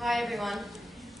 Hi everyone.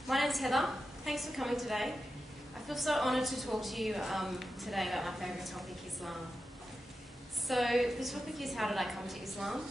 My name's Heather. Thanks for coming today. I feel so honoured to talk to you um, today about my favourite topic, Islam. So the topic is how did I come to Islam?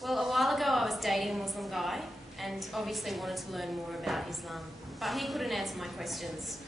Well, a while ago I was dating a Muslim guy and obviously wanted to learn more about Islam, but he couldn't answer my questions.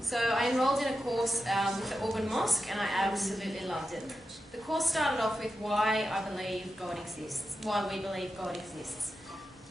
So I enrolled in a course um, with the Auburn Mosque and I absolutely loved it. The course started off with why I believe God exists, why we believe God exists.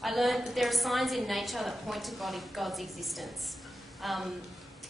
I learned that there are signs in nature that point to God, God's existence, um,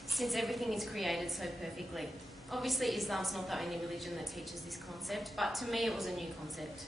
since everything is created so perfectly. Obviously, Islam's not the only religion that teaches this concept, but to me it was a new concept.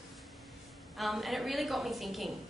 Um, and it really got me thinking.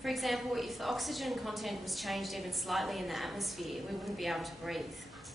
For example, if the oxygen content was changed even slightly in the atmosphere, we wouldn't be able to breathe.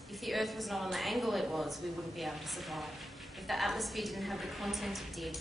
If the Earth was not on the angle it was, we wouldn't be able to survive. If the atmosphere didn't have the content it did,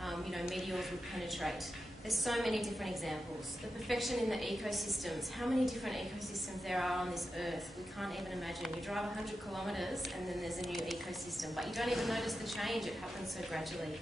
um, you know, meteors would penetrate. There's so many different examples. The perfection in the ecosystems, how many different ecosystems there are on this earth, we can't even imagine. You drive 100 kilometres and then there's a new ecosystem, but you don't even notice the change, it happens so gradually.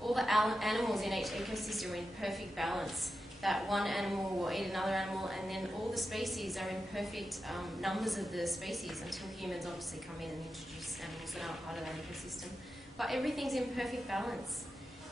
All the animals in each ecosystem are in perfect balance. That one animal will eat another animal, and then all the species are in perfect um, numbers of the species until humans obviously come in and introduce animals that aren't part of that ecosystem. But everything's in perfect balance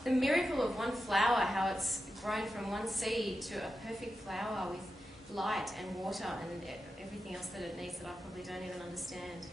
the miracle of one flower, how it's grown from one seed to a perfect flower with light and water and everything else that it needs that I probably don't even understand.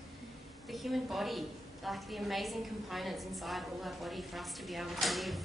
The human body, like the amazing components inside all our body for us to be able to live.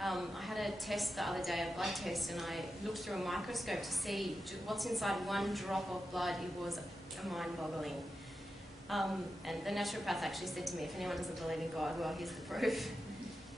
Um, I had a test the other day, a blood test, and I looked through a microscope to see what's inside one drop of blood. It was mind-boggling. Um, and the naturopath actually said to me, if anyone doesn't believe in God, well, here's the proof.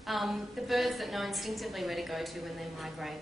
um, the birds that know instinctively where to go to when they migrate.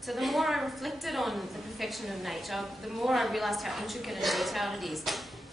So the more I reflected on the perfection of nature, the more I realised how intricate and detailed it is.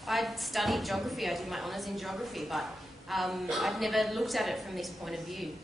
I studied geography, I did my honours in geography, but um, I'd never looked at it from this point of view.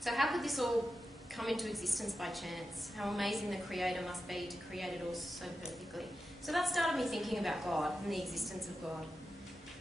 So how could this all come into existence by chance? How amazing the Creator must be to create it all so perfectly. So that started me thinking about God and the existence of God.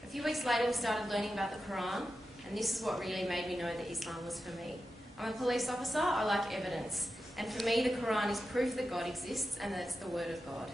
A few weeks later we started learning about the Quran, and this is what really made me know that Islam was for me. I'm a police officer, I like evidence. And for me, the Quran is proof that God exists and that it's the Word of God.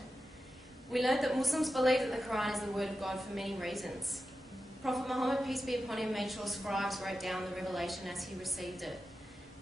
We learned that Muslims believe that the Quran is the Word of God for many reasons. Prophet Muhammad, peace be upon him, made sure scribes wrote down the revelation as he received it.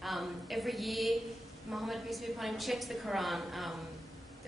Um, every year, Muhammad, peace be upon him, checked the Quran um,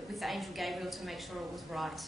with the angel Gabriel to make sure it was right.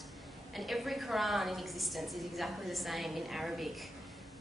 And every Quran in existence is exactly the same in Arabic.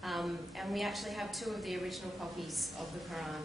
Um, and we actually have two of the original copies of the Quran.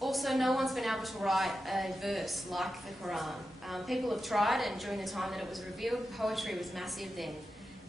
Also, no one's been able to write a verse like the Quran. Um, people have tried, and during the time that it was revealed, poetry was massive then.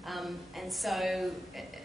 Um, and so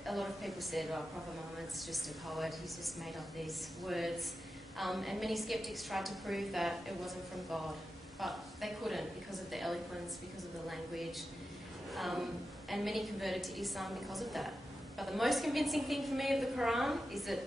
a lot of people said, well, Prophet Muhammad's just a poet, he's just made up these words. Um, and many skeptics tried to prove that it wasn't from God, but they couldn't because of the eloquence, because of the language. Um, and many converted to Islam because of that. But the most convincing thing for me of the Quran is that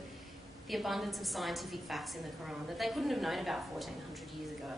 the abundance of scientific facts in the Quran that they couldn't have known about 1400 years ago.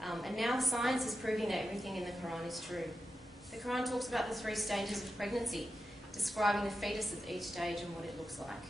Um, and now science is proving that everything in the Quran is true. The Quran talks about the three stages of pregnancy, describing the fetus at each stage and what it looks like.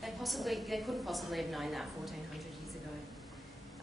They possibly, they couldn't possibly have known that 1400 years ago.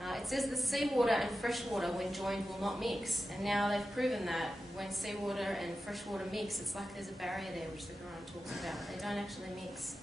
Uh, it says the seawater and freshwater, when joined, will not mix. And now they've proven that when seawater and freshwater mix, it's like there's a barrier there, which the Quran talks about. They don't actually mix.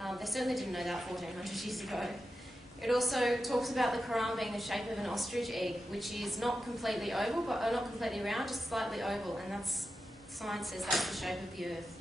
Um, they certainly didn't know that 1400 years ago. It also talks about the Quran being the shape of an ostrich egg, which is not completely oval, but uh, not completely round, just slightly oval, and that's science says that's the shape of the earth.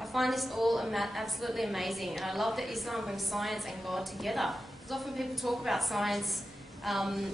I find this all absolutely amazing, and I love that Islam brings science and God together. Because often people talk about science, um,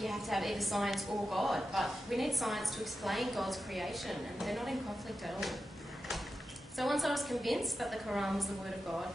you have to have either science or God, but we need science to explain God's creation, and they're not in conflict at all. So once I was convinced that the Quran was the Word of God,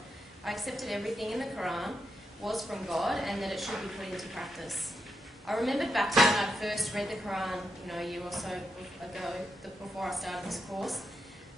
I accepted everything in the Quran was from God and that it should be put into practice. I remembered back to when I first read the Quran, you know, a year or so ago, before I started this course.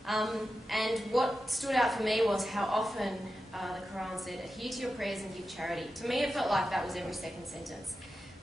Um, and what stood out for me was how often uh, the Quran said, adhere to your prayers and give charity. To me, it felt like that was every second sentence.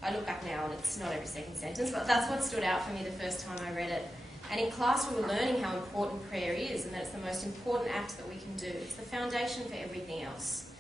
I look back now and it's not every second sentence, but that's what stood out for me the first time I read it. And in class, we were learning how important prayer is and that it's the most important act that we can do. It's the foundation for everything else.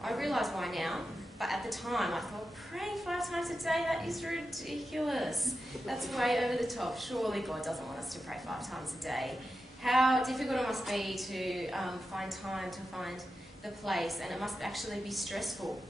I realise why now. but at the time, I thought, praying five times a day, that is ridiculous. That's way over the top. Surely God doesn't want us to pray five times a day. How difficult it must be to um, find time to find the place, and it must actually be stressful.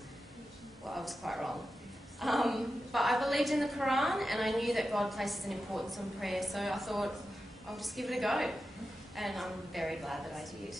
Well, I was quite wrong. Um, but I believed in the Quran, and I knew that God places an importance on prayer, so I thought, I'll just give it a go. And I'm very glad that I did.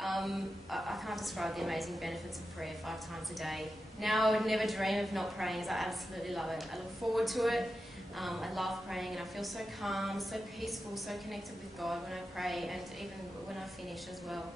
Um, I, I, can't describe the amazing benefits of prayer five times a day. Now I would never dream of not praying, as I absolutely love it. I look forward to it. Um, I love praying, and I feel so calm, so peaceful, so connected with God when I pray, and even when I finish as well.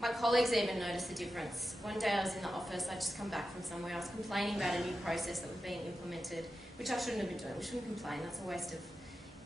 My colleagues even noticed the difference. One day I was in the office, I'd just come back from somewhere, I was complaining about a new process that was being implemented, which I shouldn't have been doing. We shouldn't complain, that's a waste of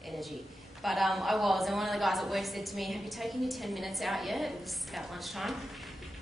energy. But um, I was, and one of the guys at work said to me, Have you taken your 10 minutes out yet? It was about lunchtime.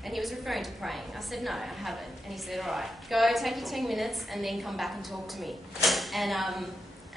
And he was referring to praying. I said, No, I haven't. And he said, All right, go take your 10 minutes and then come back and talk to me. And, um,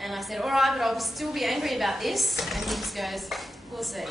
and I said, All right, but I'll still be angry about this. And he just goes, We'll see.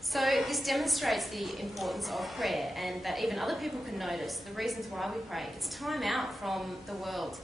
So this demonstrates the importance of prayer and that even other people can notice the reasons why we pray. It's time out from the world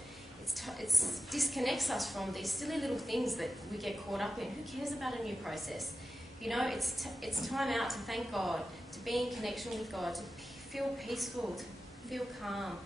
it disconnects us from these silly little things that we get caught up in. Who cares about a new process? You know, it's, it's time out to thank God, to be in connection with God, to feel peaceful, to feel calm,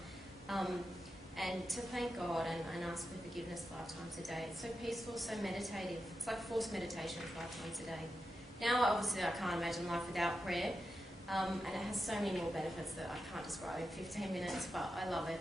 um, and to thank God and, and ask for forgiveness five times a day. It's so peaceful, so meditative. It's like forced meditation five times a day. Now, obviously, I can't imagine life without prayer, um, and it has so many more benefits that I can't describe in 15 minutes, but I love it.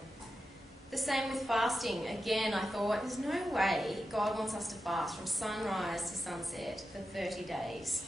The same with fasting. Again, I thought, there's no way God wants us to fast from sunrise to sunset for 30 days.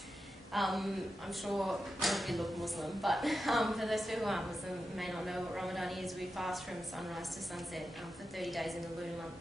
Um, I'm sure all of you look Muslim, but um, for those who aren't Muslim may not know what Ramadan is, we fast from sunrise to sunset um, for 30 days in the lunar month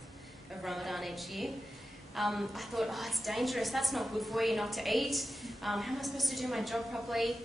of Ramadan each year. Um, I thought, oh, it's dangerous, that's not good for you not to eat. Um, how am I supposed to do my job properly?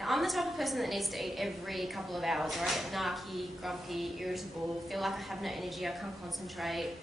Now, I'm the type of person that needs to eat every couple of hours, or I get narky, grumpy, irritable, feel like I have no energy, I can't concentrate.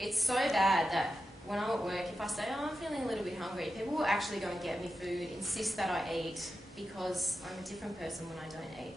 It's so bad that when I'm at work, if I say, oh, I'm feeling a little bit hungry, people will actually go and get me food, insist that I eat, because I'm a different person when I don't eat.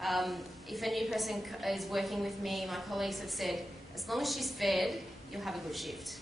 Um, if a new person is working with me, my colleagues have said, as long as she's fed, you'll have a good shift.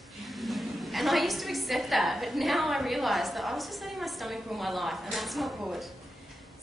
and I used to accept that, but now I realise that I was just letting my stomach rule my life, and that's not good.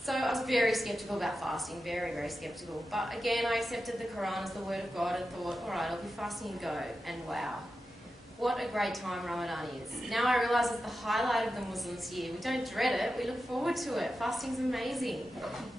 So I was very skeptical about fasting, very, very skeptical. But again, I accepted the Quran as the word of God and thought, all right, I'll be fasting and go. And wow, what a great time Ramadan is. Now I realise it's the highlight of the Muslims year. We don't dread it, we look forward to it. Fasting's amazing.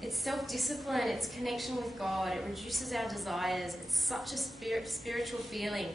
It's self discipline, it's connection with God, it reduces our desires, it's such a spirit, spiritual feeling.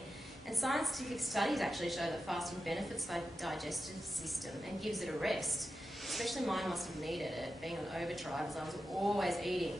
And scientific studies actually show that fasting benefits the digestive system and gives it a rest especially mine must have needed it, being on overdrive, as I was always eating.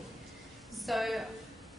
So,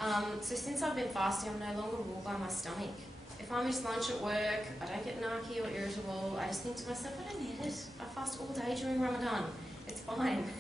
um, so since I've been fasting, I'm no longer ruled by my stomach. If I miss lunch at work, I don't get narky or irritable. I just think to myself, I don't need it. I fast all day during Ramadan. It's fine.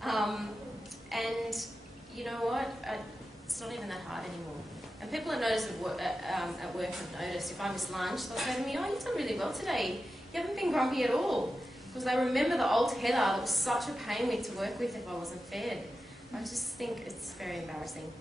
Um, and you know what? I, it's not even that hard anymore. And people have noticed at um, at work have noticed if I miss lunch, they'll say to me, "Oh, you've done really well today. You haven't been grumpy at all." Because I remember the old Heather that was such a pain with to work with if I wasn't fed. I just think it's very embarrassing.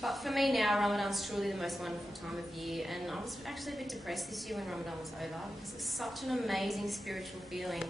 But for me now, Ramadan's truly the most wonderful time of year, and I was actually a bit depressed this year when Ramadan was over because it's such an amazing spiritual feeling.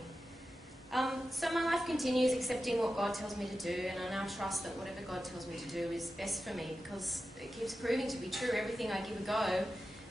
Um, so my life continues accepting what God tells me to do, and I now trust that whatever God tells me to do is best for me because it keeps proving to be true. Everything I give a go,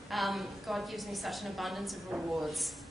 um, God gives me such an abundance of rewards.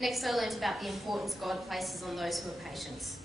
Next, I learnt about the importance God places on those who are patient.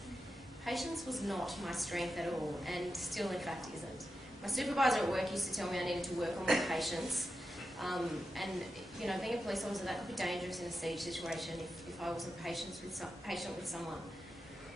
Patience was not my strength at all, and still, in fact, isn't. My supervisor at work used to tell me I needed to work on my patience. Um, and, you know, being a police officer, that could be dangerous in a siege situation if, if I wasn't patient with, some, patient with someone.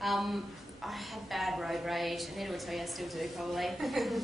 Um, I had bad road rage, and Nita would tell you I still do, probably.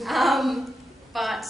um, but,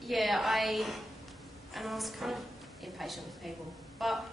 yeah, I, and I was kind of impatient with people. But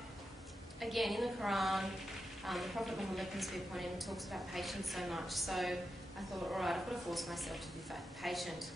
again, in the Quran, um, the Prophet Muhammad, peace be upon him, talks about patience so much. So I thought, all right, I've got to force myself to be patient.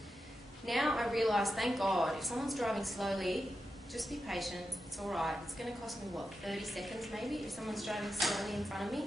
Now I realise, thank God, if someone's driving slowly, just be patient. It's all right. It's going to cost me, what, 30 seconds maybe, if someone's driving slowly in front of me.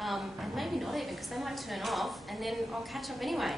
Um, and maybe not even, because they might turn off, and then I'll catch up anyway.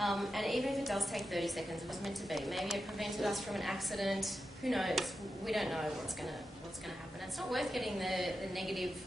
Um, and even if it does take 30 seconds, it was meant to be. Maybe it prevented us from an accident. Who knows? We don't know what's going to what's going to happen. It's not worth getting the, the negative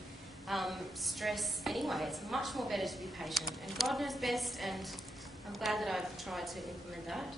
um, stress anyway. It's much more better to be patient. And God knows best, and I'm glad that I've tried to implement that.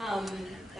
Um,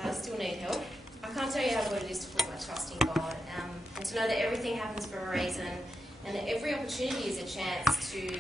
I still need help. I can't tell you how good it is to put my trust in God um, and to know that everything happens for a reason and that every opportunity is a chance to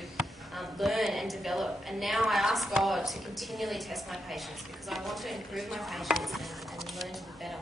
um, learn and develop. And now I ask God to continually test my patience because I want to improve my patience and, and learn to be better.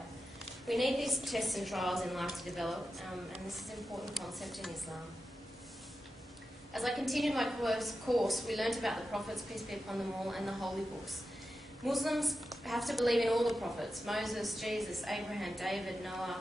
We need these tests and trials in life to develop, um, and this is an important concept in Islam. As I continued my course, we learnt about the prophets, peace be upon them all, and the holy books. Muslims have to believe in all the prophets Moses, Jesus, Abraham, David, Noah,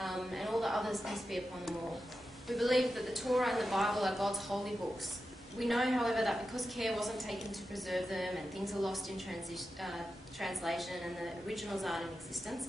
um, and all the others, peace be upon them all. We believe that the Torah and the Bible are God's holy books. We know, however, that because care wasn't taken to preserve them and things are lost in transi- uh, translation and the originals aren't in existence,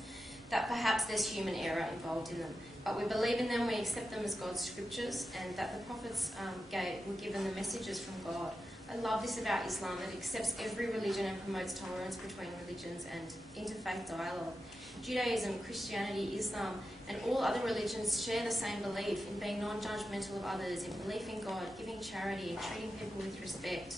that perhaps there's human error involved in them. But we believe in them, we accept them as God's scriptures, and that the prophets um, gave, were given the messages from God. I love this about Islam, it accepts every religion and promotes tolerance between religions and interfaith dialogue. Judaism, Christianity, Islam, and all other religions share the same belief in being non judgmental of others, in belief in God, giving charity, and treating people with respect.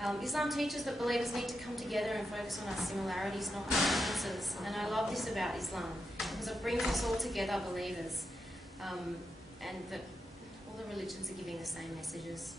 Um, Islam teaches that believers need to come together and focus on our similarities, not our differences. And I love this about Islam because it brings us all together, believers, um, and that all the religions are giving the same messages.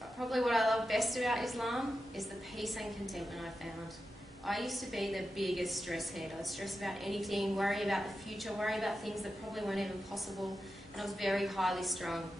But probably what I love best about Islam is the peace and contentment I found. I used to be the biggest stress head. I'd stress about anything, worry about the future, worry about things that probably weren't even possible, and I was very highly strung.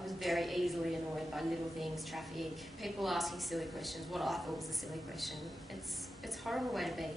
I was very easily annoyed by little things, traffic, people asking silly questions, what I thought was a silly question. It's, it's a horrible way to be.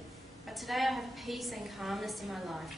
But today I have peace and calmness in my life.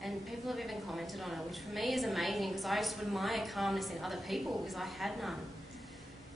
And people have even commented on it, which for me is amazing because I used to admire calmness in other people because I had none.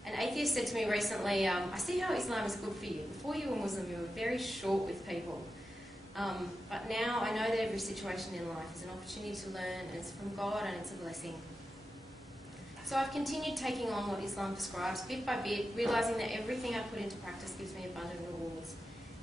An atheist said to me recently, um, I see how Islam is good for you. Before you were Muslim, you were very short with people. Um, but now I know that every situation in life is an opportunity to learn, and it's from God and it's a blessing. So I've continued taking on what Islam prescribes bit by bit, realizing that everything I put into practice gives me abundant rewards.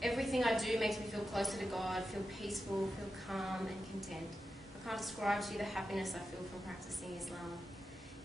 Everything I do makes me feel closer to God, feel peaceful, feel calm and content. I can't describe to you the happiness I feel from practicing Islam.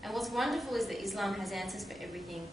And what's wonderful is that Islam has answers for everything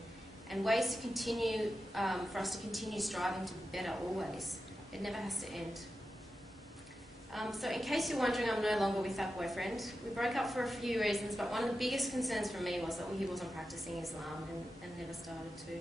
and ways to continue, um, for us to continue striving to be better always. It never has to end. Um, so, in case you're wondering, I'm no longer with that boyfriend. We broke up for a few reasons, but one of the biggest concerns for me was that he wasn't practicing Islam and, and never started to.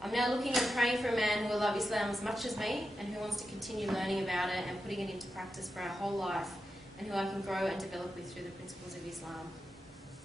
I'm now looking and praying for a man who will love Islam as much as me and who wants to continue learning about it and putting it into practice for our whole life and who I can grow and develop with through the principles of Islam.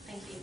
Thank you.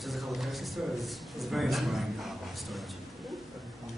Just a couple of verses story. It's, it's very inspiring uh, story. Um,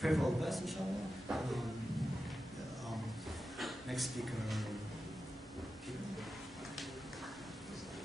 pray for all the best, inshallah. Um, yeah, um, next speaker, Peter.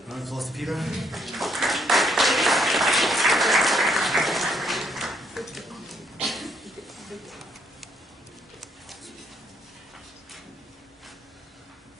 Round of applause to Peter.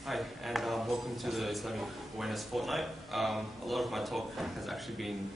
Hi, and um, welcome to the Islamic Awareness Fortnight. Um, a lot of my talk has actually been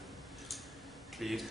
cleared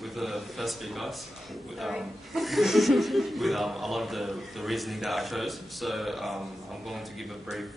with the first speakers, with, um, with um, a lot of the, the reasoning that I chose. So um, I'm going to give a brief,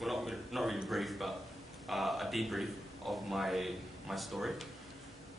well, not, really- brief, but uh, a debrief of my my story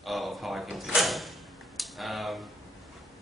uh, of how I came to Islam. Um,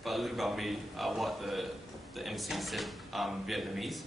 but a little about me, uh, what the the MC said, um, Vietnamese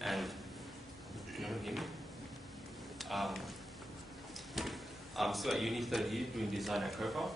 and him. Um, I'm still at uni third year doing design at COFA,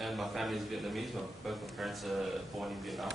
and my family is Vietnamese. Both my parents are born in Vietnam.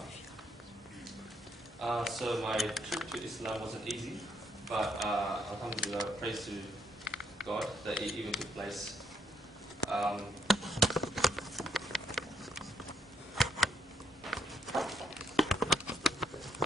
Uh, so my trip to Islam wasn't easy, but uh, Alhamdulillah, praise to God that it even took place. Um,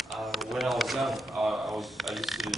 Uh, when I was young, uh, I was I used to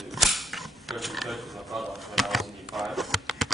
go to church with my brother when I was in year five,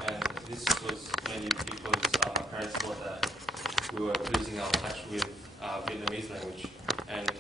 and this was mainly because uh, my parents thought that we were losing our touch with uh, Vietnamese language, and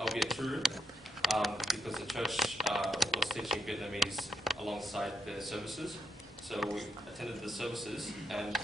albeit true, um, because the church uh, was teaching Vietnamese alongside the services. So we attended the services, and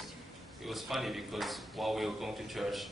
it was funny because while we were going to church,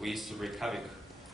we used to wreak havoc.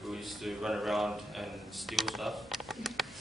We used to run around and steal stuff,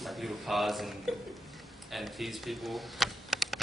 like little cars, and and tease people,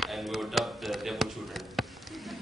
and we were dubbed the devil children.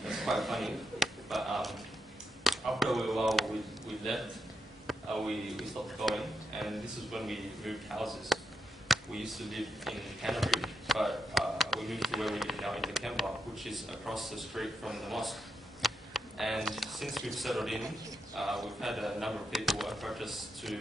That's quite funny. But um, after a while, we, we left. Uh, we, we stopped going, and this is when we moved houses. We used to live in Canterbury, but uh, we moved to where we live now in Lakemba, which is across the street from the mosque. And since we've settled in, uh, we've had a number of people approach us to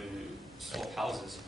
swap houses,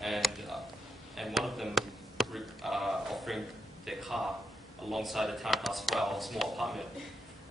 and uh, and one of them uh, offering their car alongside a townhouse for our small apartment.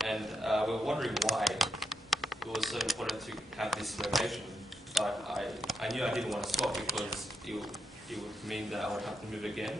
And uh, we were wondering why it was so important to have this location. But I, I knew I didn't want to swap because it, it would mean that I would have to move again,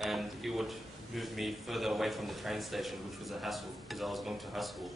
and it would move me further away from the train station, which was a hassle because I was going to high school.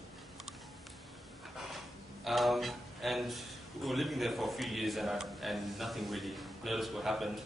Um, and we were living there for a few years, and, I, and nothing really noticeable happened.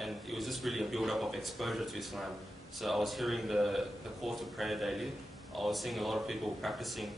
And it was just really a build-up of exposure to Islam. So I was hearing the, the call to prayer daily. I was seeing a lot of people practicing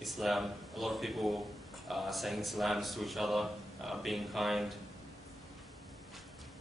Islam, a lot of people uh, saying salams to each other, uh, being kind,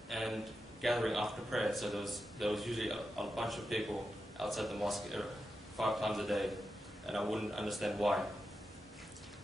and gathering after prayer. So there was, there was usually a, a bunch of people outside the mosque uh, five times a day, and I wouldn't understand why.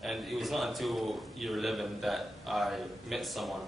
And it was not until year 11 that I met someone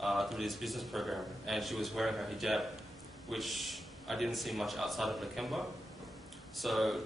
uh, through this business program, and she was wearing her hijab, which I didn't see much outside of Lakemba. So,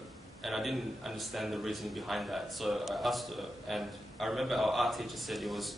and I didn't understand the reasoning behind that. So I asked her, and I remember our art teacher said it was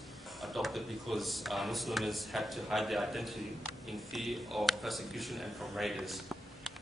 adopted because uh, Muslims had to hide their identity in fear of persecution and from raiders,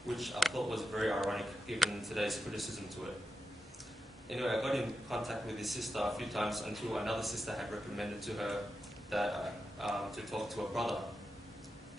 which I thought was very ironic given today's criticism to it. Anyway, I got in contact with his sister a few times until another sister had recommended to her that uh, um, to talk to a brother,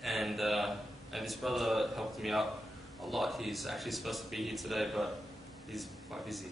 and uh, and this brother helped me out a lot. He's actually supposed to be here today, but he's quite busy.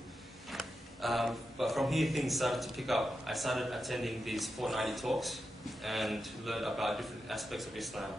Um, but from here, things started to pick up. I started attending these fortnightly talks and learned about different aspects of Islam.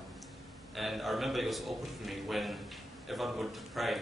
And I remember it was awkward for me when everyone would pray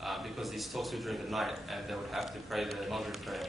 uh, because these talks were during the night and they would have to pray the Maghrib prayer.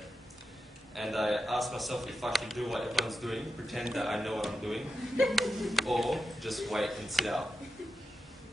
And I asked myself if I should do what everyone's doing, pretend that I know what I'm doing, or just wait and sit out.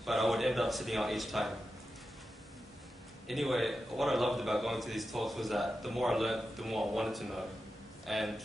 But I would end up sitting out each time. Anyway, what I loved about going to these talks was that the more I learned, the more I wanted to know. And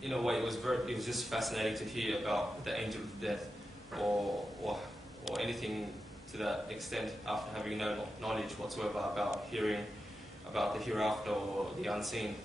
in a way, it was very, it was just fascinating to hear about the angel of death, or or, or anything to that extent after having no knowledge whatsoever about hearing about the hereafter or the unseen.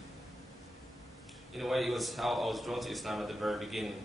In a way, it was how I was drawn to Islam at the very beginning,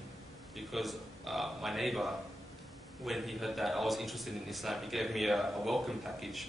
because uh, my neighbor, when he heard that I was interested in Islam, he gave me a, a welcome package,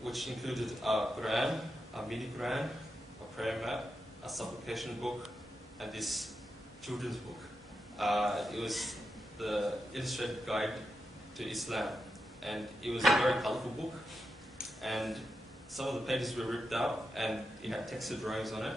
which included a Quran, a mini Quran, a prayer map, a supplication book, and this children's book. Uh, it was the illustrated guide to Islam, and it was a very colorful book, and some of the pages were ripped out, and it had texted drawings on it.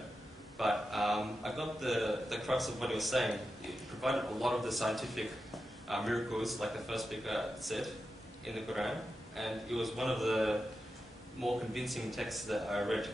But um, I got the, the crux of what he was saying. It provided a lot of the scientific uh, miracles, like the first speaker said, in the Quran, and it was one of the more convincing texts that I read.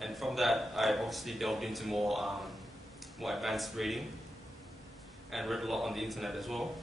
And from that, I obviously delved into more um, more advanced reading, and read a lot on the internet as well.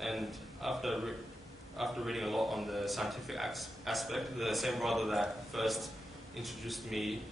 And after re- after reading a lot on the scientific as- aspect, the same brother that first introduced me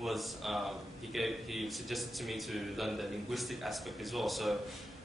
was um, he gave he suggested to me to learn the linguistic aspect as well. So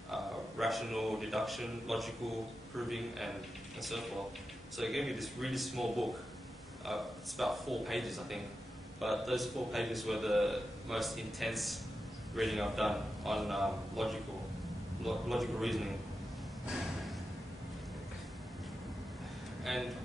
uh, rational deduction, logical proving, and, and so forth. So he gave me this really small book. Uh, it's about four pages, I think. But those four pages were the most intense reading I've done on um, logical lo- logical reasoning. And,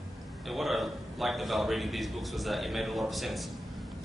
and what I liked about reading these books was that it made a lot of sense,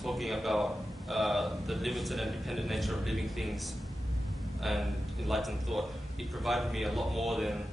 talking about uh, the limited and dependent nature of living things and enlightened thought. It provided me a lot more than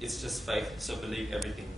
it's just faith, so believe everything.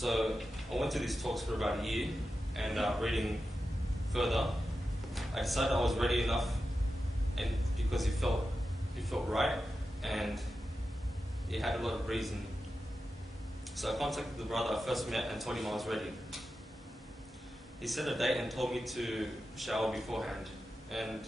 So I went to these talks for about a year, and uh, reading further, I decided I was ready enough, and because it felt it felt right, and he had a lot of reason. So I contacted the brother I first met and told him I was ready. He set a date and told me to shower beforehand. And,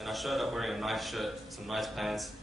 and I showed up wearing a nice shirt, some nice pants,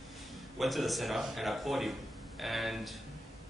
went to the center and I called him. And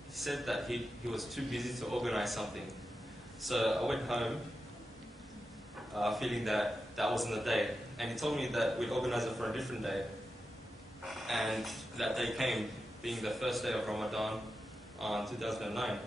said that he, he was too busy to organize something. So I went home uh, feeling that that wasn't the day. And he told me that we'd organize it for a different day. And that day came, being the first day of Ramadan on 2009.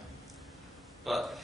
But,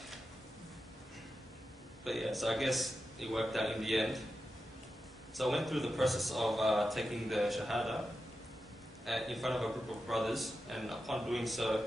but yeah, so I guess it worked out in the end. So I went through the process of uh, taking the Shahada uh, in front of a group of brothers, and upon doing so,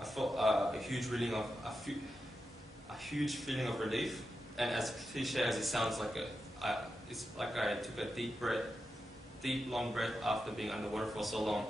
I felt uh, a huge feeling of a, a huge feeling of relief. And as cliche as it sounds, like a, I, it's like I took a deep breath, deep long breath after being underwater for so long.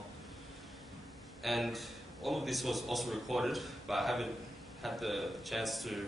And all of this was also recorded, but I haven't had the chance to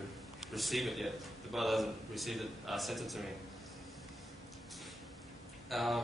receive it yet. The brother hasn't received it, uh, sent it to me. Uh,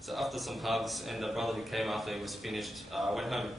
so after some hugs and the brother who came after it was finished, uh, I went home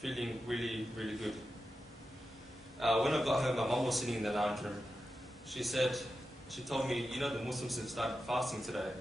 feeling really, really good. Uh, when I got home, my mom was sitting in the lounge room. She said, she told me, you know the Muslims have started fasting today.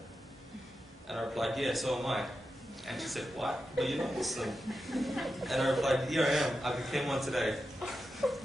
And I replied, yeah, so am I. And she said, what? But you're not Muslim. And I replied, here I am. I became one today.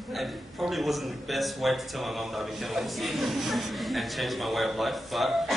And it probably wasn't the best way to tell my mom that I became a Muslim and changed my way of life. But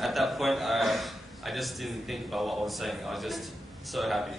at that point, I, I just didn't think about what I was saying. I was just so happy.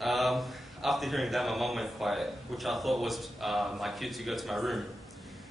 Um, after hearing that, my mom went quiet, which I thought was uh, my cue to go to my room,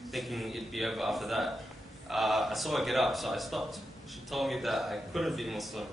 thinking it'd be over after that. Uh, I saw her get up, so I stopped. She told me that I couldn't be Muslim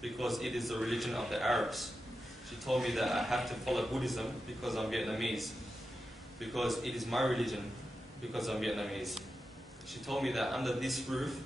because it is the religion of the Arabs. She told me that I have to follow Buddhism because I'm Vietnamese, because it is my religion because I'm Vietnamese. She told me that under this roof,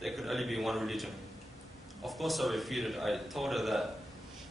there could only be one religion. Of course, I refuted. I told her that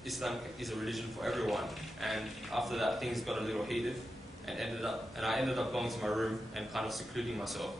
Islam is a religion for everyone. And after that, things got a little heated, and ended up, and I ended up going to my room and kind of secluding myself.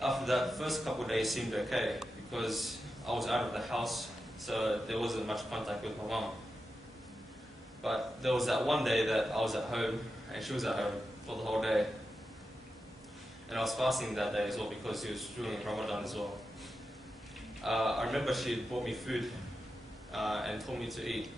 After that, the first couple days seemed okay because I was out of the house, so there wasn't much contact with my mom. But there was that one day that I was at home, and she was at home for the whole day. And I was fasting that day as well because it was during Ramadan as well. Uh, I remember she had bought me food uh, and told me to eat.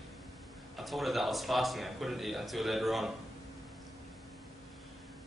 I told her that I was fasting, I couldn't eat until later on.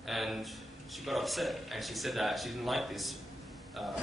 And she got upset and she said that she didn't like this. Uh,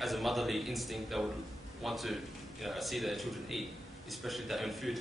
as a motherly instinct, they would want to you know, see their children eat, especially their own food.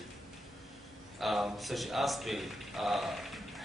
Um, so she asked me uh,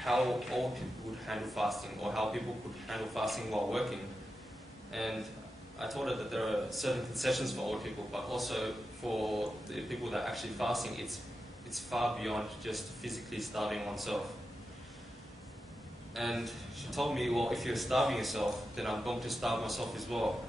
how old people would handle fasting or how people could handle fasting while working. And I told her that there are certain concessions for old people, but also for the people that are actually fasting, it's, it's far beyond just physically starving oneself. And she told me, well, if you're starving yourself, then I'm going to starve myself as well.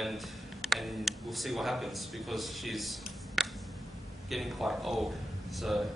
And, and we'll see what happens because she's getting quite old. So,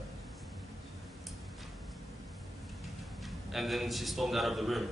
and then she stormed out of the room.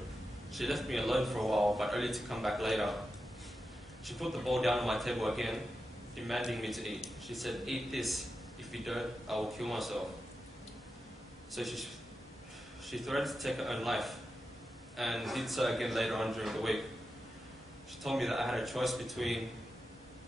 She left me alone for a while, but only to come back later. She put the bowl down on my table again, demanding me to eat. She said, Eat this. If you don't, I will kill myself. So she, she threatened to take her own life and did so again later on during the week. She told me that I had a choice between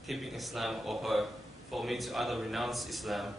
keeping Islam or her, for me to either renounce Islam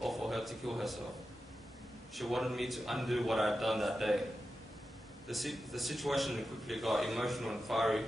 or for her to kill herself. She wanted me to undo what I had done that day. The, si- the situation quickly got emotional and fiery,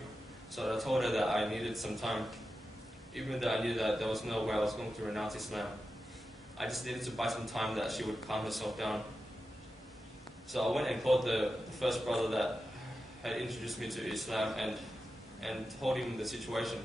so I told her that I needed some time, even though I knew that there was no way I was going to renounce Islam. I just needed to buy some time that she would calm herself down. So I went and called the, the first brother that had introduced me to Islam and, and told him the situation.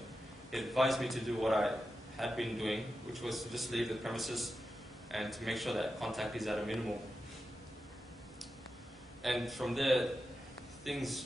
He advised me to do what I had been doing, which was to just leave the premises and to make sure that contact is at a minimal. And from there, things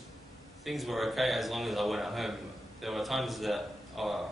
things were okay as long as I went at home. There were times that uh,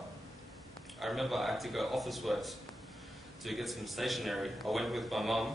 I remember I had to go Officeworks to get some stationery. I went with my mum,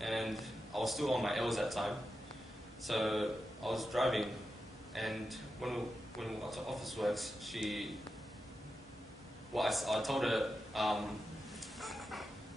and I was still on my L's that time. So I was driving, and when we, when we got to Officeworks, she well, I, I told her um,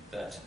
that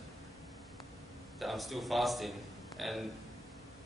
that I'm still fasting, and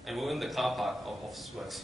and we're in the car park of Officeworks,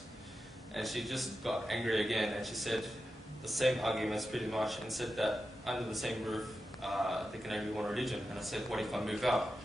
and she just got angry again, and she said the same arguments pretty much, and said that under the same roof uh, there can only be one religion, and I said, what if I move out?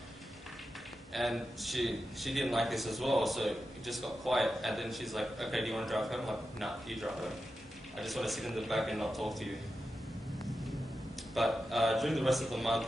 And she she didn't like this as well, so it just got quiet, and then she's like, okay, do you want to drive home? I'm like, nah, you drive home. I just want to sit in the back and not talk to you. But uh, during the rest of the month,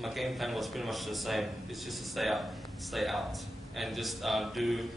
my game plan was pretty much the same. It's just to stay out, stay out, and just uh, do,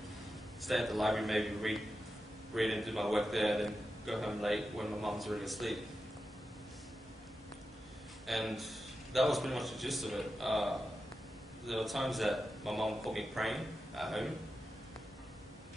stay at the library, maybe read, read and do my work there, then go home late when my mum's already asleep. And that was pretty much the gist of it. Uh, there were times that my mum caught me praying at home.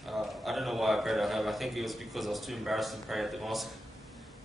Uh, I don't know why I prayed at home. I think it was because I was too embarrassed to pray at the mosque.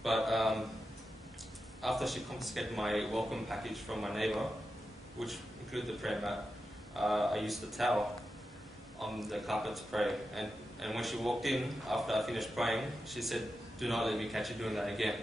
But um, after she confiscated my welcome package from my neighbor, which include the prayer mat, uh, I used the towel on the carpet to pray. And, and when she walked in, after I finished praying, she said, do not let me catch you doing that again.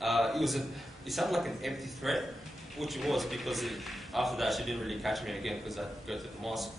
Uh, it was a, it sounded like an empty threat, which it was because it, after that she didn't really catch me again because I'd go to the mosque.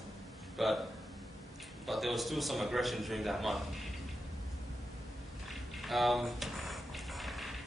But, but there was still some aggression during that month. Um,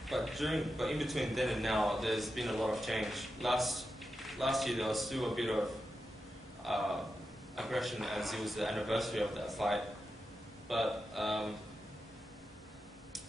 but during, but in between then and now, there's been a lot of change. Last, last year there was still a bit of uh, aggression as it was the anniversary of that fight. But, um,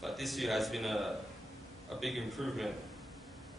but this year has been a, a big improvement.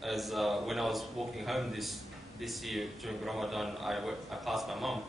As uh, when I was walking home this this year during Ramadan, I, I passed my mum,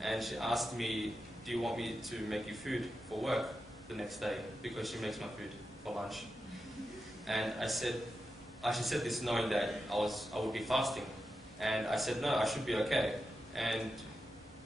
and she asked me, "Do you want me to make you food for work the next day?" Because she makes my food for lunch. And I said, I she said this knowing that I was I would be fasting, and I said no, I should be okay. And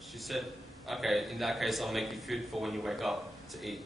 she said, okay, in that case, I'll make you food for when you wake up to eat.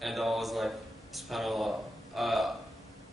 And I was like, subhanallah, uh,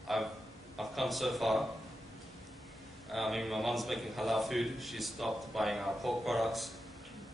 I've I've come so far. I mean, my mom's making halal food. She stopped buying our pork products.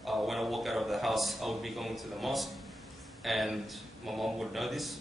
Uh, when I walk out of the house, I would be going to the mosque, and my mom would know this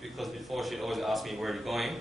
because before she'd always ask me where are you going,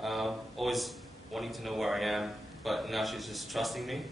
um, always wanting to know where I am. But now she's just trusting me,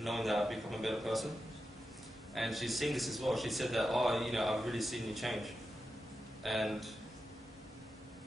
knowing that I've become a better person. And she's seen this as well. She said that, oh, you know, I've really seen you change. And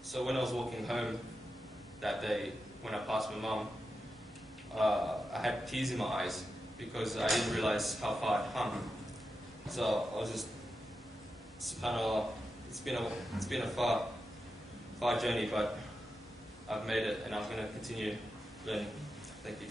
so when I was walking home that day, when I passed my mum, uh, I had tears in my eyes because I didn't realize how far I'd come. So I was just, subhanAllah, it's been a, it's been a far, far journey, but I've made it and I'm going to continue learning. Thank you.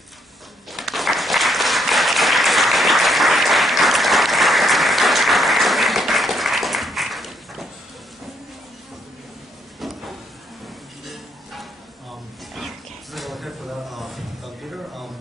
Um, for that, um, uh, Peter, um,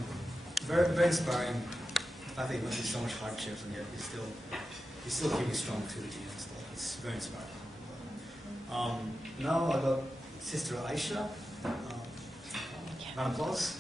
very, very inspiring. I think went through so much hardships and yet you still, you still keep strong to the and stuff. It's very inspiring. Um, now I got Sister Aisha. Um, round of applause.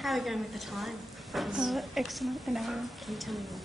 How are we going with the time? Uh, excellent, an hour. Can you tell me more?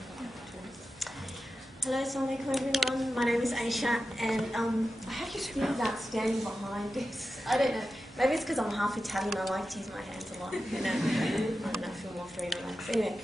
Hello, Assalamualaikum everyone. My name is Aisha and um, I have to thing about standing behind this. I don't know. Maybe it's because I'm half Italian. I like to use my hands a lot. You know, I don't know, I feel more free and relaxed. Anyway,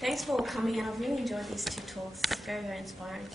thanks for coming and I've really enjoyed these two talks. Very, very inspiring.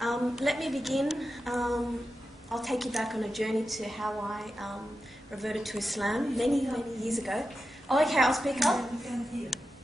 Um, let me begin. Um, I'll take you back on a journey to how I um, reverted to Islam many, many years ago. Oh, okay, I'll speak up.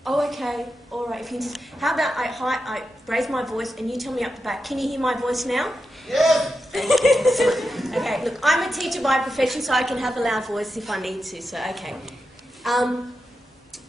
Oh, okay. All right. If you just, how about I, hi, I raise my voice and you tell me up the back. Can you hear my voice now? Yes. okay. Look, I'm a teacher by profession, so I can have a loud voice if I need to. So, okay. Um,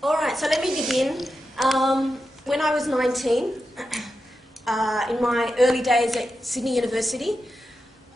all right. So let me begin. Um, when I was 19, uh, in my early days at Sydney University,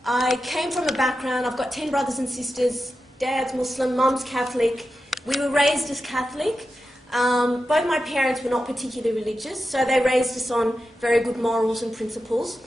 I came from a background. I've got 10 brothers and sisters. Dad's Muslim, mum's Catholic. We were raised as Catholic. Um, both my parents were not particularly religious, so they raised us on very good morals and principles,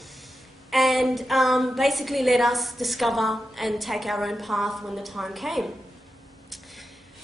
and um, basically let us discover and take our own path when the time came.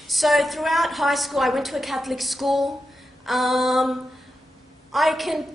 So throughout high school, I went to a Catholic school. Um, I can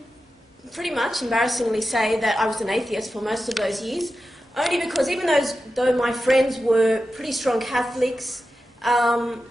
pretty much embarrassingly say that I was an atheist for most of those years, only because even though my friends were pretty strong Catholics, um,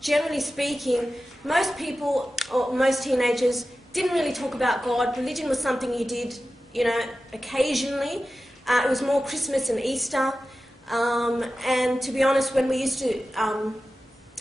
generally speaking, most people or most teenagers didn't really talk about God. Religion was something you did, you know, occasionally. Uh, it was more Christmas and Easter. Um, and to be honest, when we used to um,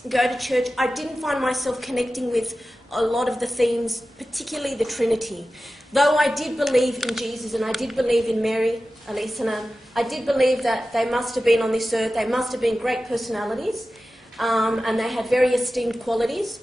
go to church, I didn't find myself connecting with a lot of the themes, particularly the Trinity. Though I did believe in Jesus and I did believe in Mary, salam, I did believe that they must have been on this earth, they must have been great personalities, um, and they had very esteemed qualities.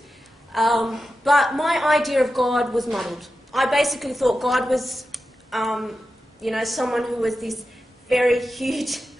Um, but my idea of God was muddled. I basically thought God was, um, you know, someone who was this very huge.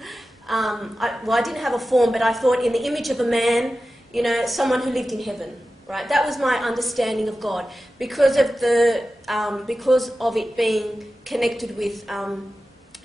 Um, I, well, I didn't have a form, but I thought in the image of a man, you know, someone who lived in heaven. Right? That was my understanding of God because of the um, because of it being connected with um,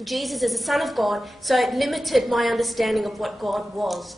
Jesus as a son of God. So it limited my understanding of what God was.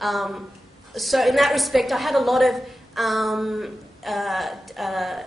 Um, so in that respect, I had a lot of um, uh, uh,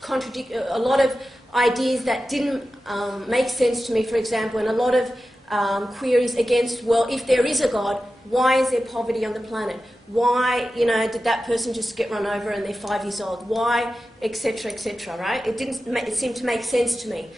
contradict a lot of ideas that didn't um, make sense to me. For example, and a lot of um, queries against well, if there is a God, why is there poverty on the planet? Why, you know, did that person just get run over and they're five years old? Why, etc., etc. Right? It didn't. It seemed to make sense to me.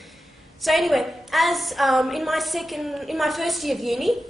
So anyway, as um, in my second, in my first year of uni,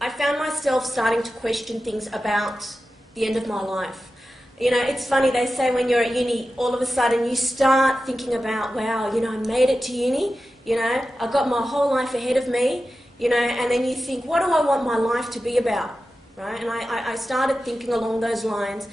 I found myself starting to question things about the end of my life. You know, it's funny, they say when you're at uni, all of a sudden you start thinking about, wow, you know, I made it to uni, you know, I've got my whole life ahead of me, you know, and then you think, what do I want my life to be about, right? And I, I started thinking along those lines.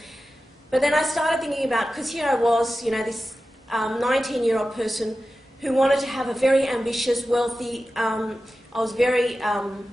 But then I started thinking about, because here I was, you know, this 19 um, year old person who wanted to have a very ambitious, wealthy, um, I was very um,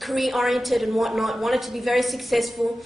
career oriented and whatnot, wanted to be very successful.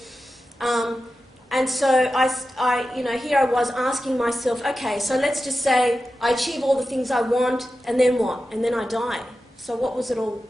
Um, and so I, I, you know, here I was asking myself, okay, so let's just say I achieve all the things I want, and then what? And then I die. So what was it all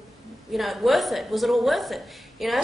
you know, worth it? Was it all worth it? You know?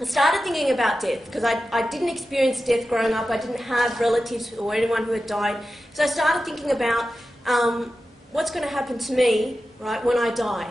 I started thinking about death because I, I didn't experience death growing up. I didn't have relatives or anyone who had died. So I started thinking about um, what's going to happen to me, right, when I die.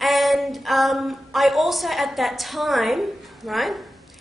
And um, I also, at that time, right,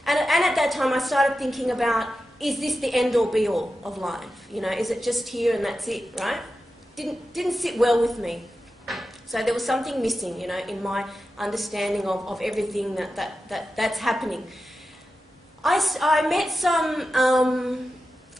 and, and at that time I started thinking about is this the end all be all of life? You know, is it just here and that's it, right? Didn't, didn't sit well with me. So there was something missing, you know, in my understanding of, of everything that, that, that, that's happening. I, I met some um,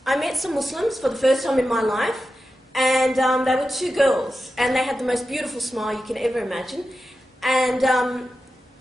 I met some Muslims for the first time in my life, and um, they were two girls, and they had the most beautiful smile you can ever imagine. And um,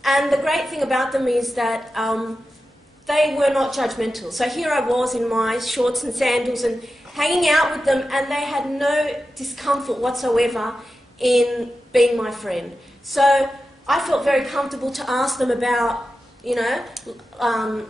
and the great thing about them is that um, they were not judgmental. So here I was in my shorts and sandals and hanging out with them, and they had no discomfort whatsoever in being my friend. So I felt very comfortable to ask them about, you know, um,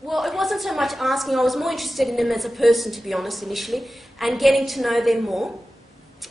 well, it wasn't so much asking, I was more interested in them as a person, to be honest, initially, and getting to know them more.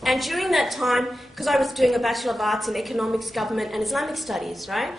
And during that time, because I was doing a Bachelor of Arts in Economics, Government, and Islamic Studies, right?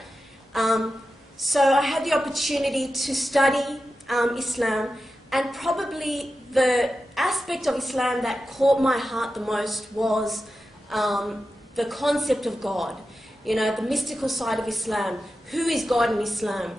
Um, so I had the opportunity to study um, Islam, and probably the aspect of Islam that caught my heart the most was um, the concept of God, you know, the mystical side of Islam. Who is God in Islam?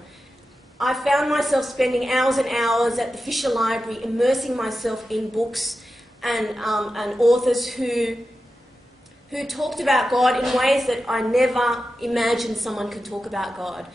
I found myself spending hours and hours at the Fisher Library, immersing myself in books and, um, and authors who, who talked about God in ways that I never imagined someone could talk about God.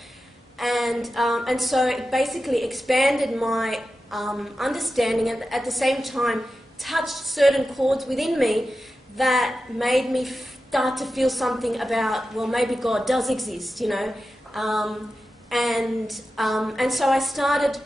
And, um, and so it basically expanded my um, understanding and at the same time touched certain chords within me that made me start to feel something about, well, maybe God does exist, you know. Um, and, um, and so I started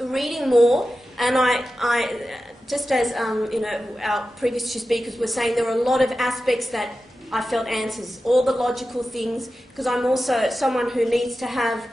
reading more, and I, I just as um, you know, our previous two speakers were saying, there were a lot of aspects that I felt answers, all the logical things, because I'm also someone who needs to have,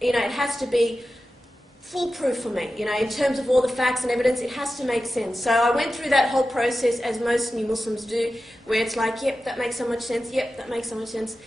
you know, it has to be foolproof for me. You know, in terms of all the facts and evidence, it has to make sense. So I went through that whole process, as most new Muslims do, where it's like, yep, that makes so much sense, yep, that makes so much sense.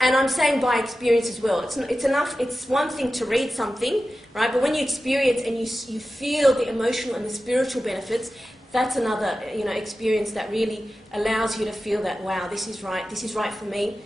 And I'm saying by experience as well. It's, it's enough, it's one thing to read something, right? But when you experience and you, you feel the emotional and the spiritual benefits, that's another you know experience that really allows you to feel that wow, this is right, this is right for me.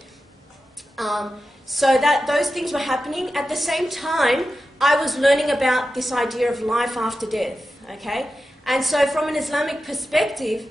Um, so that those things were happening at the same time. I was learning about this idea of life after death. Okay, and so from an Islamic perspective,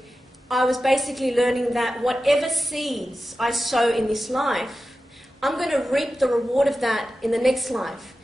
I was basically learning that whatever seeds I sow in this life, I'm going to reap the reward of that in the next life.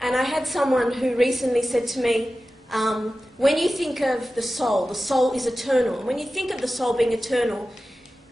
And I had someone who recently said to me, um, when you think of the soul, the soul is eternal. When you think of the soul being eternal,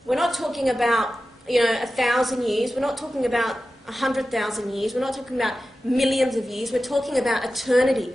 we're not talking about you know a thousand years. We're not talking about a hundred thousand years. We're not talking about millions of years. We're talking about eternity.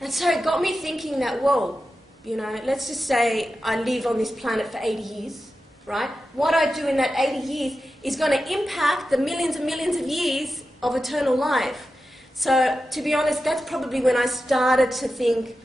And so it got me thinking that whoa, you know, let's just say I live on this planet for 80 years, right? What I do in that 80 years is going to impact the millions and millions of years of eternal life. So, to be honest, that's probably when I started to think,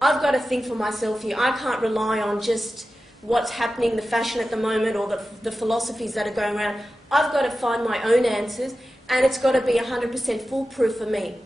I've got to think for myself here. I can't rely on just what's happening, the fashion at the moment, or the, the philosophies that are going around. I've got to find my own answers, and it's got to be 100% foolproof for me.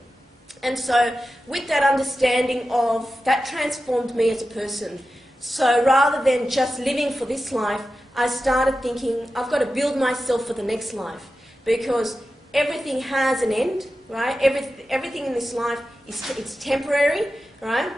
And so, with that understanding of that transformed me as a person. So, rather than just living for this life, I started thinking, I've got to build myself for the next life. Because everything has an end, right? Every, everything in this life is it's temporary, right?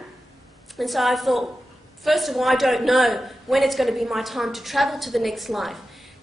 And so I thought, first of all, I don't know when it's going to be my time to travel to the next life.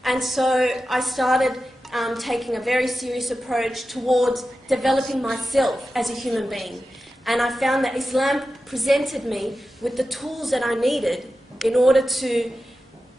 And so I started um, taking a very serious approach towards developing myself as a human being. And I found that Islam presented me with the tools that I needed in order to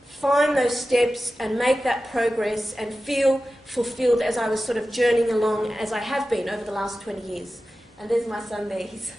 find those steps and make that progress and feel fulfilled as I was sort of journeying along as I have been over the last 20 years. And there's my son there. He's,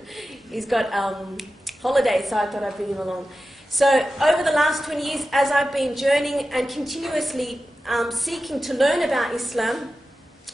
he's got um, holidays, so I thought I'd bring him along. So, over the last 20 years, as I've been journeying and continuously um, seeking to learn about Islam,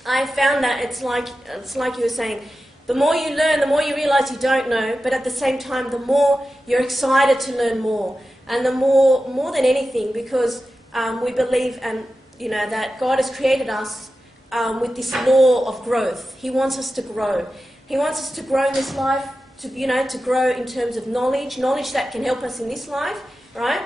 I found that it's like, it's like you were saying, the more you learn, the more you realize you don't know, but at the same time, the more you're excited to learn more. And the more, more than anything, because um, we believe and, you know, that God has created us um, with this law of growth. He wants us to grow. He wants us to grow in this life, to, you know, to grow in terms of knowledge, knowledge that can help us in this life, right?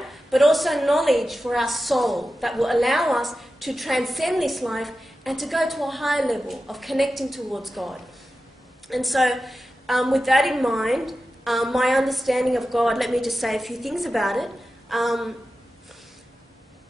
But also knowledge for our soul that will allow us to transcend this life and to go to a higher level of connecting towards God. And so, um, with that in mind, um, my understanding of God, let me just say a few things about it. Um,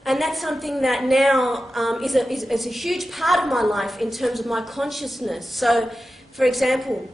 and that's something that now um, is, a, is, is, a huge part of my life in terms of my consciousness. So, for example,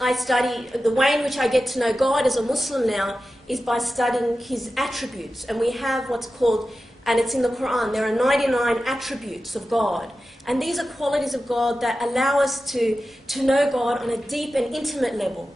I study, the way in which I get to know God as a Muslim now is by studying his attributes. And we have what's called, and it's in the Quran, there are 99 attributes of God. And these are qualities of God that allow us to, to know God on a deep and intimate level.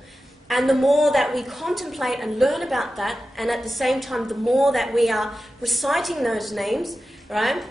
And the more that we contemplate and learn about that, and at the same time, the more that we are reciting those names, right,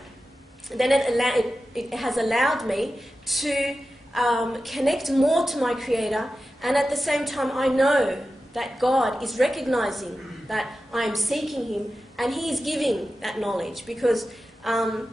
then it, allow, it, it has allowed me to um, connect more to my Creator, and at the same time, I know that God is recognizing that I am seeking Him, and He is giving that knowledge because. Um,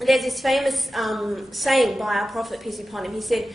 there's this famous um, saying by our Prophet, peace be upon him. He said,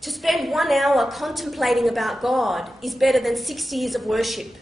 to spend one hour contemplating about God is better than 60 years of worship.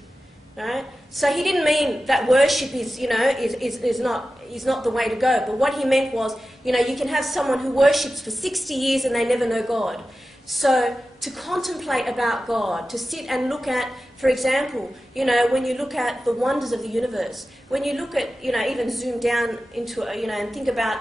Right? So he didn't mean that worship is, you know, is, is, is, not, is not the way to go. But what he meant was, you know, you can have someone who worships for 60 years and they never know God. So to contemplate about God, to sit and look at, for example, you know, when you look at the wonders of the universe, when you look at, you know, even zoom down into, a, you know, and think about,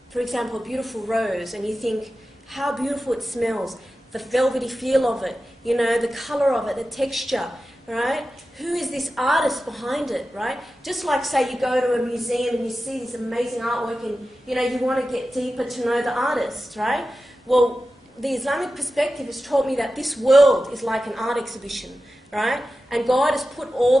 for example, a beautiful rose, and you think, how beautiful it smells, the velvety feel of it, you know, the colour of it, the texture, right? Who is this artist behind it, right? Just like, say, you go to a museum and you see this amazing artwork and, you know, you want to get deeper to know the artist, right? Well, the Islamic perspective has taught me that this world is like an art exhibition, right? And God has put all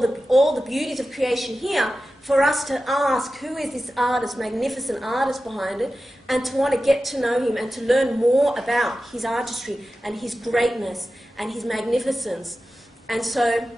the, all the beauties of creation here for us to ask who is this artist, magnificent artist behind it, and to want to get to know him and to learn more about his artistry and his greatness and his magnificence. And so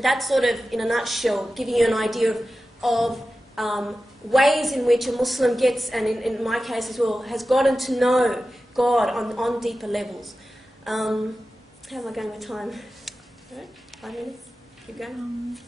that's sort of, in a nutshell, giving you an idea of, of um, ways in which a Muslim gets, and in, in, my case as well, has gotten to know God on, on deeper levels. Um, how am I going with time? Five minutes? Keep going. Um,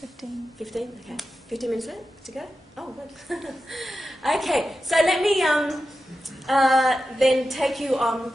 15. 15? Okay. 15 minutes left to go? Oh, good. okay, so let me um, uh, then take you um,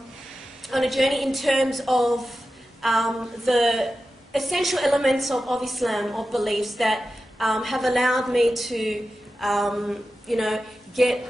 on a journey in terms of um, the essential elements of, of Islam, of beliefs that um, have allowed me to, um, you know, get,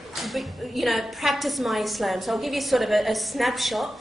you know, practice my Islam. So I'll give you sort of a, a snapshot.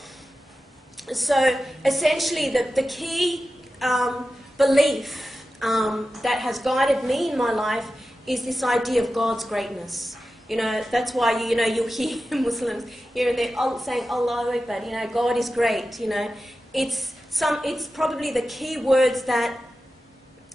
So essentially, the, the key um, belief um, that has guided me in my life is this idea of God's greatness. You know, that's why you, know you'll hear Muslims here and there saying Allah Akbar. You know, God is great. You know, it's some. It's probably the key words that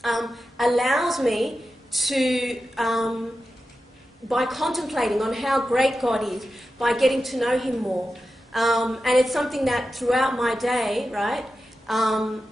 um, allows me to, um, by contemplating on how great God is, by getting to know Him more, um, and it's something that throughout my day, right, um,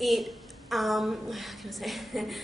it, um, how can I say?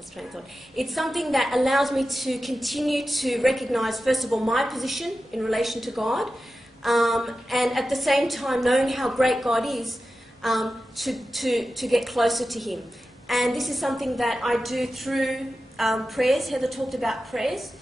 thought. It's something that allows me to continue to recognize, first of all, my position in relation to God, um, and at the same time, knowing how great God is, um, to, to, to get closer to Him. And this is something that I do through um, prayers. Heather talked about prayers.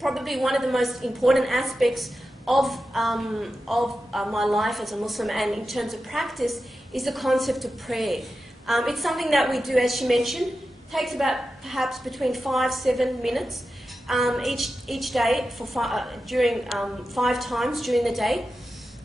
Probably one of the most important aspects of, um, of uh, my life as a Muslim and in terms of practice is the concept of prayer. Um, it's something that we do, as she mentioned, takes about perhaps between five, seven minutes um, each, each day for uh, during um, five times during the day.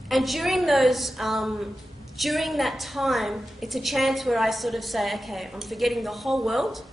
And during those, um, during that time, it's a chance where I sort of say, okay, I'm forgetting the whole world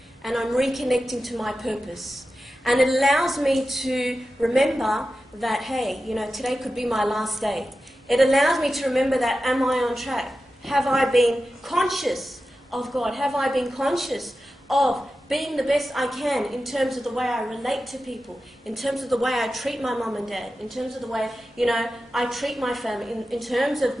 and I'm reconnecting to my purpose. And it allows me to remember that, hey, you know, today could be my last day. It allows me to remember that, am I on track? Have I been conscious of God? Have I been conscious of being the best I can in terms of the way I relate to people, in terms of the way I treat my mum and dad, in terms of the way, you know, I treat my family, in, in terms of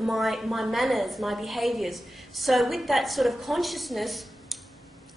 my, my manners, my behaviours. So with that sort of consciousness,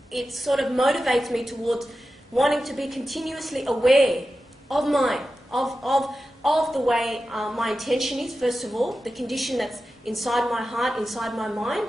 it sort of motivates me towards wanting to be continuously aware of my, of, of, of the way uh, my intention is, first of all, the condition that's inside my heart, inside my mind,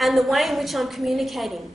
and the way in which I'm communicating.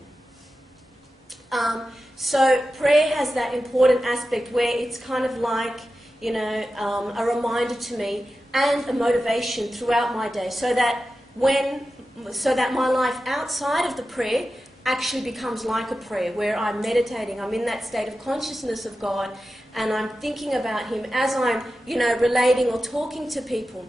Um, so prayer has that important aspect where it's kind of like, you know, um, a reminder to me and a motivation throughout my day, so that when, so that my life outside of the prayer actually becomes like a prayer, where I'm meditating, I'm in that state of consciousness of God, and I'm thinking about Him as I'm, you know, relating or talking to people.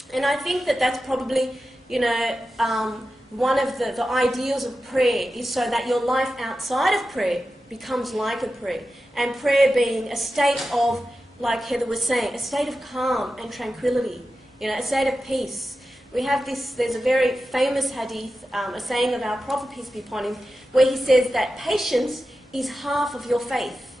And I think that that's probably, you know, um, one of the, the ideals of prayer is so that your life outside of prayer becomes like a prayer. And prayer being a state of, like Heather was saying, a state of calm and tranquility, you know, a state of peace. We have this, there's a very famous hadith, um, a saying of our Prophet, peace be upon him, where he says that patience is half of your faith.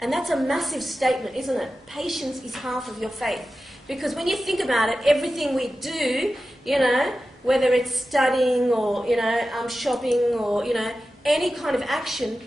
And that's a massive statement, isn't it? Patience is half of your faith. Because when you think about it, everything we do, you know, whether it's studying or, you know, um, shopping or, you know, any kind of action,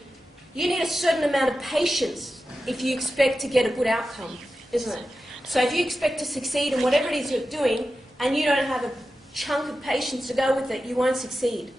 you need a certain amount of patience if you expect to get a good outcome, isn't it? So if you expect to succeed in whatever it is you're doing and you don't have a chunk of patience to go with it, you won't succeed.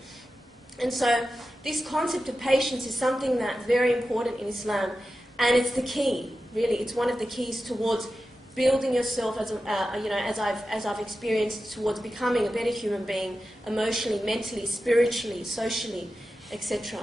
And so this concept of patience is something that's very important in Islam and it's the key, really. It's one of the keys towards building yourself as a, uh, you know as I've as I've experienced towards becoming a better human being emotionally, mentally, spiritually, socially, etc.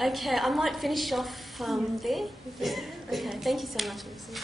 Okay, I might finish off um, there. Okay, thank you so much, Lucy.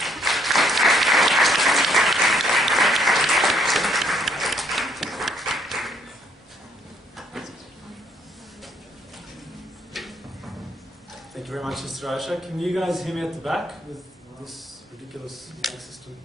Thank you very much, Sister Aisha. Can you guys hear me at the back with this ridiculous system?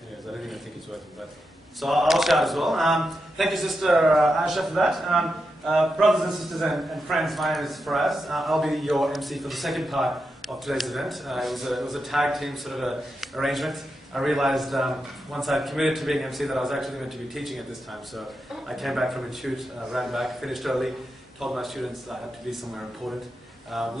Anyways, I don't even think it's working, but so I'll shout as well. Um, thank you, Sister uh, Aisha, for that. Um, uh, brothers and sisters and, and, friends, my name is Faraz. Uh, I'll be your MC for the second part of today's event. Uh, it, was a, it was a tag team sort of arrangement. I realized um, once I'd committed to being MC that I was actually meant to be teaching at this time, so I came back from a shoot, uh, ran back, finished early, told my students I had to be somewhere important. Um,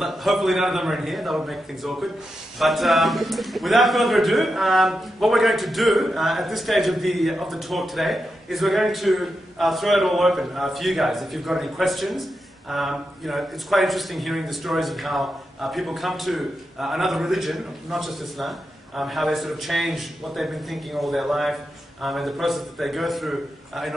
hopefully none of them are in here, that would make things awkward. But um, without further ado, um, what we're going to do uh, at this stage of the, of the talk today is we're going to uh, throw it all open uh, for you guys. If you've got any questions, Um, you know, it's quite interesting hearing the stories of how uh, people come to uh, another religion, not just Islam, um, how they sort of change what they've been thinking all their life, um, and the process that they go through uh, in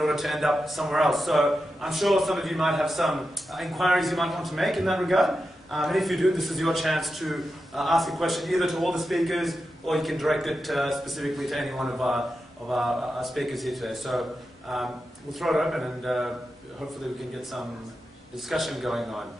order to end up somewhere else. So I'm sure some of you might have some uh, inquiries you might want to make in that regard. Um, and if you do, this is your chance to uh, ask a question either to all the speakers or you can direct it uh, specifically to any one of our, of our, our speakers here today. So um, we'll throw it open and uh, hopefully we can get some discussion going on.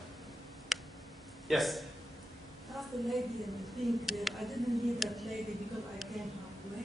Yes? Ask the lady in the pink there, I didn't hear that lady because I came halfway.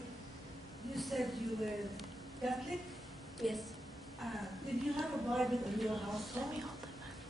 You said you were Catholic, Yes. uh, did you have a Bible in your household?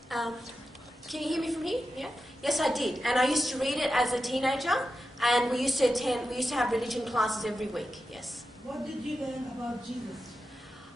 Um, can you hear me from here? Yeah. Yes, I did, and I used to read it as a teenager, and we used to attend. We used to have religion classes every week. Yes. What did you learn about Jesus?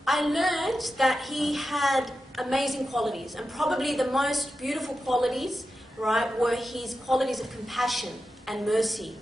I learned that he had amazing qualities, and probably the most beautiful qualities, right, were his qualities of compassion and mercy,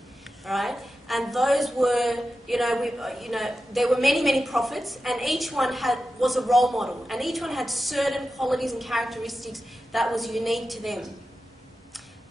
right? And those were, you know, we, uh, you know, there were many, many prophets, and each one had was a role model, and each one had certain qualities and characteristics that was unique to them.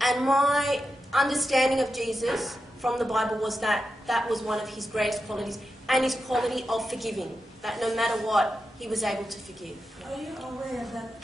And my understanding of Jesus from the Bible was that that was one of his greatest qualities, and his quality of forgiving. That no matter what, he was able to forgive. Are you aware that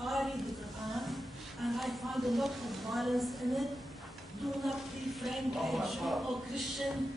I read the Quran and I find a lot of violence in it? Do not be friend a Jew or Christian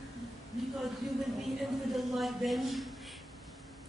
because you will be infidel like them.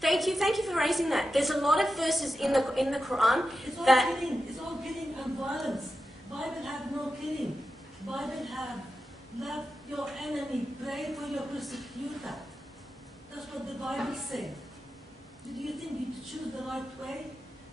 Thank you, thank you for raising that. There's a lot of verses in the in the Quran It's all that killing, it's all killing and violence. Bible have no killing. Bible have love your enemy, pray for your persecutor. That's what the Bible said. Did you think you choose the right way?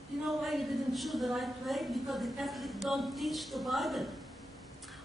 You know why you didn't choose the right way? Because the Catholics don't teach the Bible.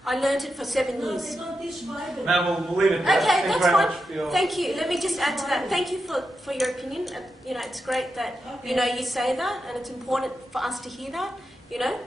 I learnt it for seven No, years. don't teach Bible. Ma'am, we'll, we'll leave it there. Okay, Thank that's fine. your- Thank you. Let me just add to that. Thank you for, for your opinion. Uh, You know, it's great that you know you say that, and it's important for us to hear that. You know,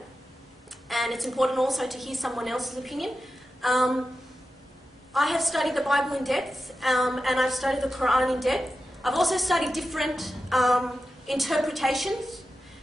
and it's important also to hear someone else's opinion. Um, I have studied the Bible in depth, um, and I've studied the Quran in depth. I've also studied different um, interpretations,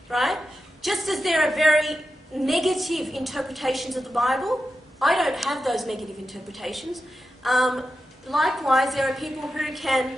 right? Just as there are very negative interpretations of the Bible, I don't have those negative interpretations. Um, likewise, there are people who can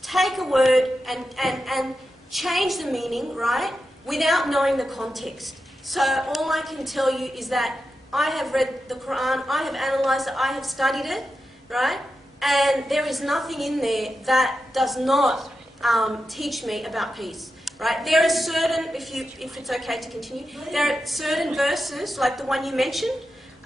take a word and, and, and change the meaning, right, without knowing the context. So all I can tell you is that I have read the Quran, I have analysed it, I have studied it, right, and there is nothing in there that does not um, teach me about peace. Right? There are certain, if you, if it's okay to continue, there are certain verses, like the one you mentioned,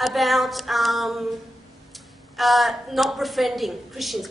about um, uh, not befriending Christians.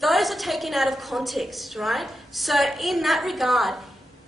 Those are taken out of context, right? So in that regard,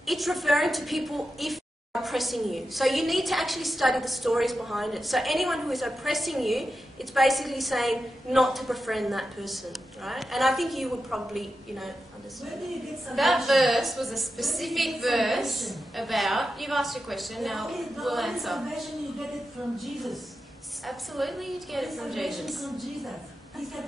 it's referring to people if they're oppressing you. So you need to actually study the stories behind it. So anyone who is oppressing you, it's basically saying not to befriend that person, right? And I think you would probably, you know, Where understand. do you get salvation? That verse was a specific verse about. You've asked your question, now we'll answer. you get it from Jesus. Absolutely, you'd get it from Jesus. From Jesus. He said,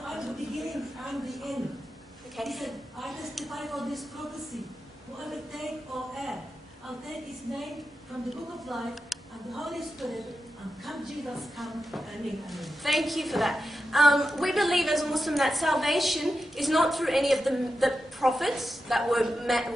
I'm the beginning, I'm the end. He Okay. said, I testify for this prophecy. Whoever take or add, I'll take his name from the book of life and the Holy Spirit, and come Jesus, come. Amen. Thank you for that. Um, we believe as a Muslim that salvation is not through any of the, the prophets that were,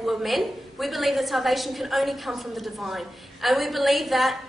were men. We believe that salvation can only come from the divine. And we believe that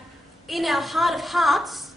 in our heart of hearts,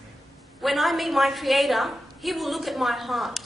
when I meet my Creator, He will look at my heart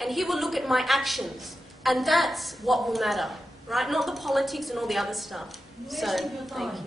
and He will look at my actions. And that's what will matter, right? Not the politics and all the other stuff. So, thank you.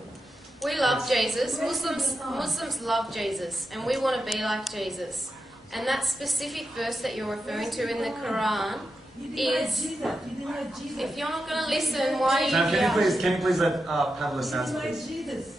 We love Jesus. Muslims, did you find? Muslims love Jesus, and we want to be like Jesus. And that specific verse that you're referring to in the Quran, You deny Is- Jesus. You deny Jesus. if you're not going to listen, why are Ma'am, you can you please, can you please let uh, panelists You answer, deny please?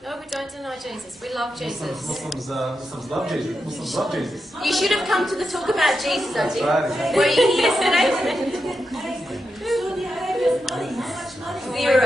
Jesus. No, we don't deny Jesus. We love Muslims, Jesus. Muslims, uh, Muslims love Jesus. Muslims love Jesus. You should have come to the talk about Jesus, I think. Right. Were you here yesterday? Saudi Arabia's money. How much money? Zero.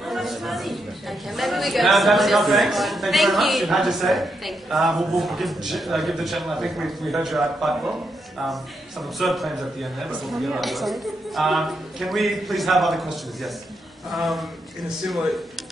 How much money? Okay, maybe we go Ma'am, to that's someone enough, else. thanks. Thank you Thank very much. you. How'd you say? Thank you. Uh, we'll, we'll give, uh, give the channel, I think we, we heard you out quite well. Um, some absurd claims at the end there, but we'll get on those. Um, can we please have other questions? Yes. Um, in a similar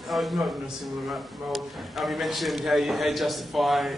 oh, not in a similar mo- mold. Um, you mentioned how you, how you justify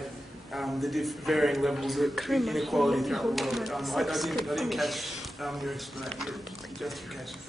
um, the diff- varying levels of inequality throughout the world. Um, I, I didn't, I didn't catch um, your explanation, your justification.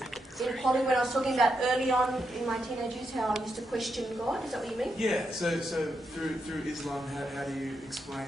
In Polly, when I was talking about early on in my teenage years, how I used to question God, is that what you mean? Yeah. So, so through through Islam, how, how do you explain?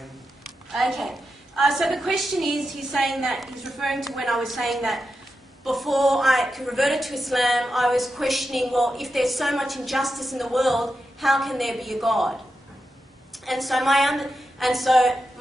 Okay. Uh, so the question is, he's saying that, he's referring to when I was saying that before I converted to Islam, I was questioning, well, if there's so much injustice in the world, how can there be a God? And so my under, and so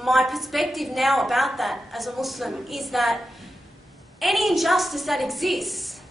my perspective now about that as a Muslim is that any injustice that exists,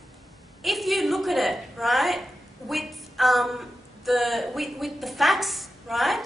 if you look at it, right, with um, the with, with the facts, right,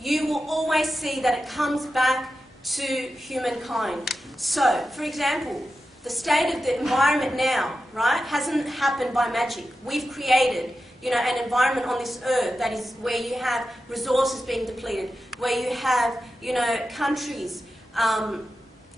you will always see that it comes back to humankind. So, for example, the state of the environment now, right, hasn't happened by magic. We've created, you know, an environment on this earth that is where you have resources being depleted, where you have, you know, countries, um,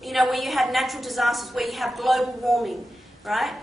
you know, where you have natural disasters, where you have global warming, right?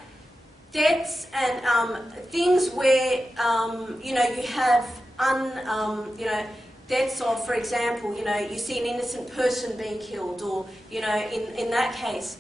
Deaths and um, things where, um, you know, you have un, um, you know, deaths of, for example, you know, you see an innocent person being killed, or, you know, in, in that case,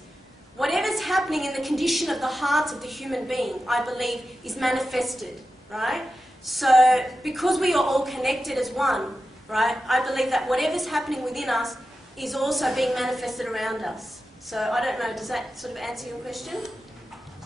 whatever's happening in the condition of the heart of the human being, I believe, is manifested, right? So, because we are all connected as one, right, I believe that whatever's happening within us is also being manifested around us. So, I don't know, does that sort of answer your question?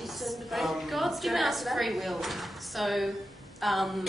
Is sort of? Um, God's given us free will. So, um,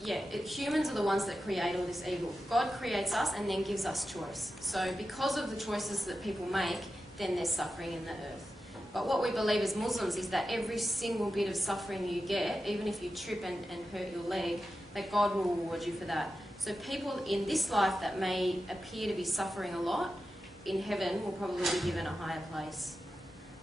yeah, it, humans are the ones that create all this evil. God creates us and then gives us choice. So, because of the choices that people make, then there's suffering in the earth. But what we believe as Muslims is that every single bit of suffering you get, even if you trip and, and hurt your leg, that God will reward you for that. So, people in this life that may appear to be suffering a lot, in heaven will probably be given a higher place.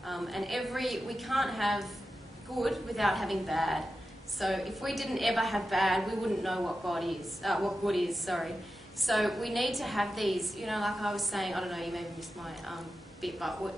Um, and every we can't have good without having bad. So if we didn't ever have bad, we wouldn't know what God is, uh, what good is. Sorry. So we need to have these. You know, like I was saying, I don't know. You maybe missed my um, bit, but what,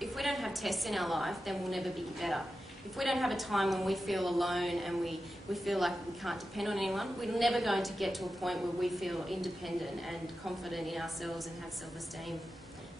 if we don't have tests in our life, then we'll never be better. If we don't have a time when we feel alone and we, we feel like we can't depend on anyone, we're never going to get to a point where we feel independent and confident in ourselves and have self-esteem.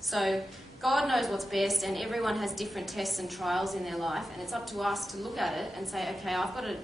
So God knows what's best, and everyone has different tests and trials in their life, and it's up to us to look at it and say, okay, I've got a,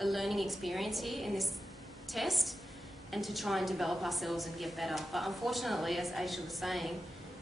a learning experience here in this test, and to try and develop ourselves and get better. But unfortunately, as Aisha was saying,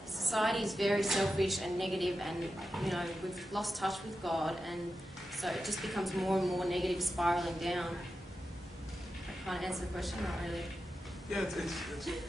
society is very selfish and negative, and you know we've lost touch with God, and so it just becomes more and more negative, spiraling down. I can't answer the question, not really. Yeah, it's, it's, it's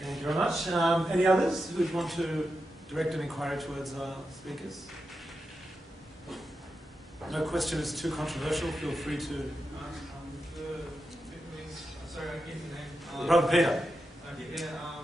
Thank you very much. Um, any others who want to direct an inquiry towards our speakers? No question is too controversial. Feel free to. Um, the Vietnamese, uh, sorry, I get your name. Um, Brother Peter. Okay, yeah, um,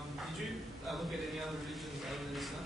did you look at any other religions other than Islam?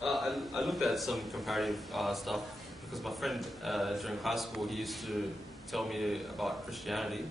Uh, I, I looked at some comparative uh, stuff because my friend uh, during high school he used to tell me about Christianity,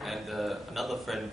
and uh, another friend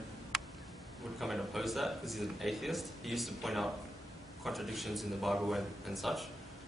would come and oppose that because he's an atheist. He used to point out contradictions in the Bible and, and such.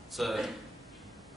So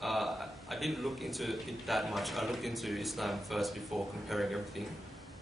uh, I didn't look into it that much. I looked into Islam first before comparing everything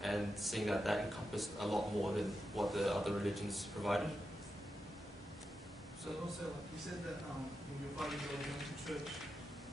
and seeing that that encompassed a lot more than what the other religions provided. So also, you said that um, when your father was going to church,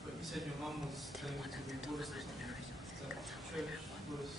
but you said your mum was telling you to be Buddhist or something. So church, Buddhist.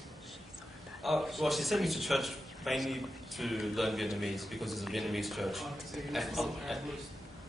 Uh, well, she sent me to church mainly to learn Vietnamese because it's a Vietnamese church. Oh, so And- still and-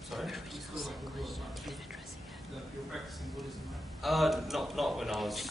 Sorry? You're still like a Buddhist. Like, that you're practicing Buddhism, right? Uh, not not when I was.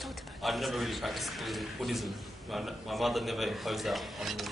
I never really practiced Buddhism- Buddhism. My, my mother never imposed that on me.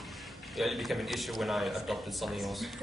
Yeah, it only became an issue when I adopted something else.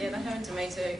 Yeah, that happened to me too.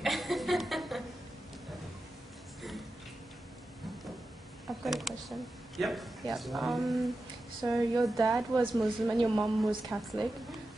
I've got a question. Yep. Yeah. So- Um, so your dad was Muslim and your mom was Catholic.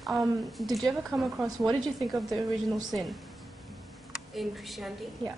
Um, did you ever come across? What did you think of the original sin? In Christianity? Yeah.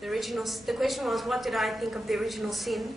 The original, the question was, what did I think of the original sin?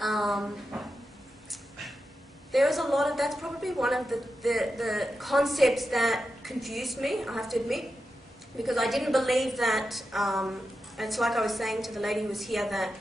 Um, there was a lot of, that's probably one of the, the, the concepts that confused me, I have to admit, because I didn't believe that, um, it's like I was saying to the lady who was here, that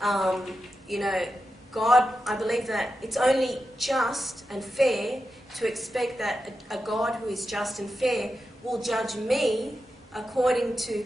Um, you know, God, I believe that it's only just and fair to expect that a, a God who is just and fair will judge me according to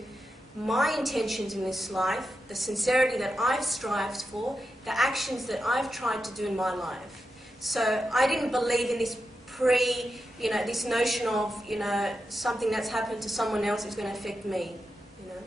my intentions in this life, the sincerity that I've strived for, the actions that I've tried to do in my life. So I didn't believe in this pre, you know, this notion of, you know, something that's happened to someone else is going to affect me, you know.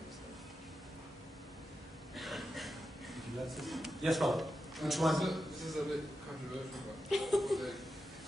Yes, brother. Which one? This is, a bit controversial, but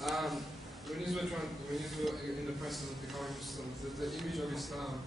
um, when you were trying, when you were in the process of becoming Muslim, did the image of Islam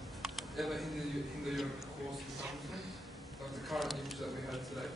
ever hinder you, hinder your course to become Muslim? Like the current image that we have today.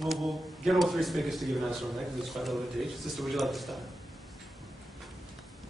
We'll, we'll get all three speakers to give an answer on that because it's quite relevant to each. Sister, would you like to start?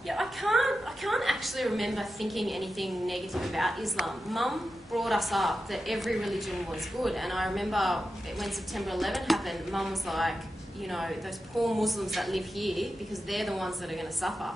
Yeah, I can't. I can't actually remember thinking anything negative about Islam. Mum brought us up that every religion was good, and I remember when September 11 happened, Mum was like, you know, those poor Muslims that live here because they're the ones that are going to suffer.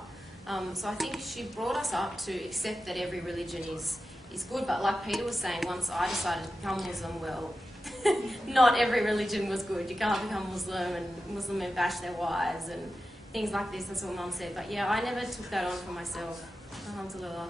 Um, so I think she brought us up to accept that every religion is is good. But like Peter was saying, once I decided to become Muslim, well, not every religion was good. You can't become Muslim, and Muslim men bash their wives and things like this. That's what Mum said. But yeah, I never took that on for myself. Alhamdulillah.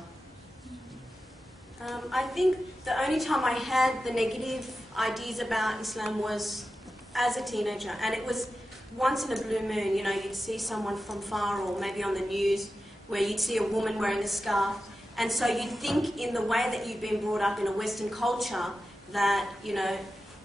Um, I think the only time I had the negative ideas about Islam was as a teenager, and it was once in a blue moon. You know, you'd see someone from far, or maybe on the news, where you'd see a woman wearing a scarf, and so you'd think in the way that you've been brought up in a Western culture that you know,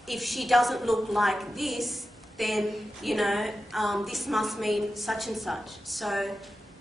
if she doesn't look like this, then you know um, this must mean such and such. So.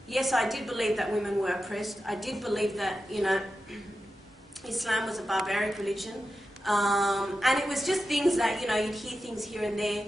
Yes, I did believe that women were oppressed. I did believe that, you know, Islam was a barbaric religion. Um, and it was just things that, you know, you'd hear things here and there.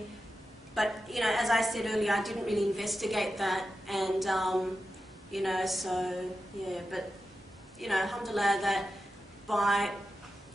But, you know, as I said earlier, I didn't really investigate that. And, um, you know, so, yeah. But, you know, alhamdulillah, that by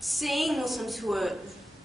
seeing Muslims who were,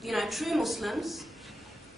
you know, true Muslims,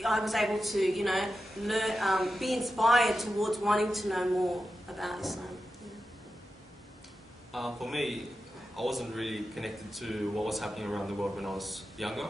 I was able to, you know, learn, um, be inspired towards wanting to know more about Islam. Uh, for me, I wasn't really connected to what was happening around the world when I was younger.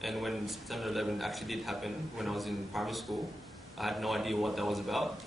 And when September 11 actually did happen, when I was in primary school, I had no idea what that was about.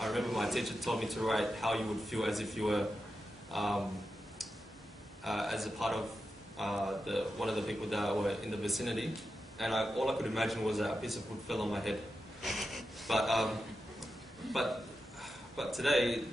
I remember my teacher told me to write how you would feel as if you were um, uh, as a part of uh, the, one of the people that were in the vicinity. And I, all I could imagine was a piece of wood fell on my head. But, um, but, but today,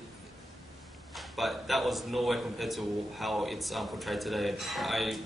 but that was nowhere compared to how it's um, portrayed today. I,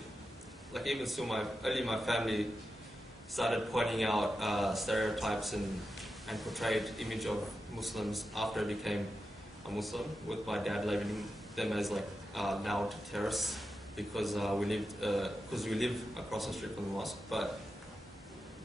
like even still, my early my family started pointing out uh, stereotypes and and portrayed image of Muslims after I became a Muslim, with my dad labeling them as like uh, loud terrorists because uh, we lived because we live across the street from the mosque, but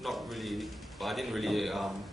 not really. But I didn't really um,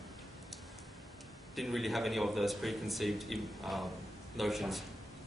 didn't really have any of those preconceived um, notions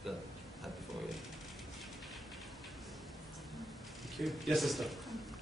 that I had before. Yeah. Thank you. Yes, sister.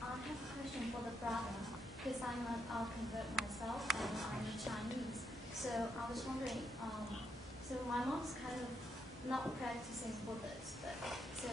I have a question for the brother, because I'm a I'll convert myself and I'm Chinese. So I was wondering, um, so my mom's kind of not practicing Buddhist, but so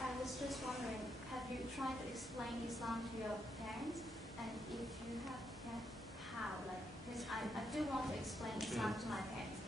I was just wondering, have you tried to explain Islam to your parents? And if you have, yeah, how? Like, because I, I do want to explain Islam to my parents,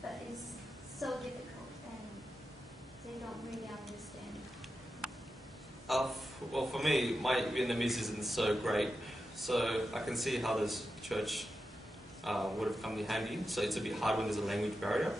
but it's so difficult and they don't really understand. Uh, well, for me, my Vietnamese isn't so great, so I can see how this church uh, would have come in handy. So it's a bit hard when there's a language barrier.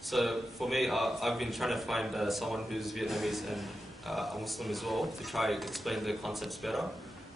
So for me, uh, I've been trying to find uh, someone who's Vietnamese and uh, a Muslim as well to try to explain the concepts better.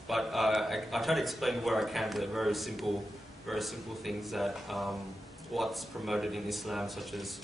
But uh, I, I try to explain where I can the very simple, very simple things that um, what's promoted in Islam, such as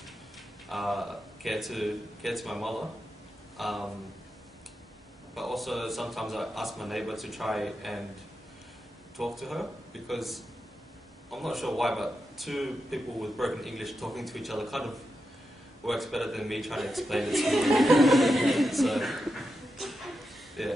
uh, care to care to my mother. Um, but also sometimes I ask my neighbor to try and talk to her because I'm not sure why, but two people with broken English talking to each other kind of works better than me trying to explain it so, yeah.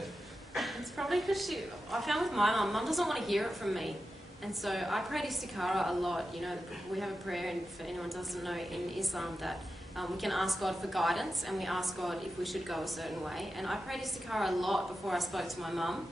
It's probably because she. I found with my mum, mum doesn't want to hear it from me, and so I prayed istikhara a lot. You know, we have a prayer, and for anyone doesn't know, in Islam that um, we can ask God for guidance, and we ask God if we should go a certain way. And I prayed istikhara a lot before I spoke to my mum.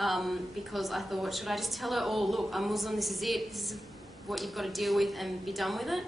um, because I thought, should I just tell her, oh, look, I'm Muslim, this is it, this is what you've got to deal with and be done with it?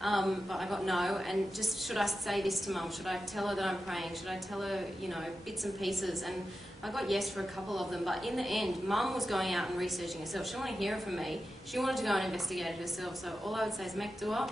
Um, but I got no, and just should I say this to mum? Should I tell her that I'm praying? Should I tell her, you know, bits and pieces? And I got yes for a couple of them, but in the end, mum was going out and researching herself. She didn't want to hear it from me. She wanted to go and investigate it herself. So all I would say is make dua,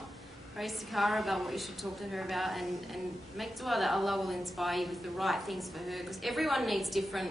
pray istikhara about what you should talk to her about, and, and make dua that Allah will inspire you with the right things for her, because everyone needs different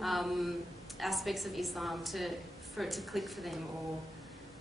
um, aspects of Islam to for it to click for them or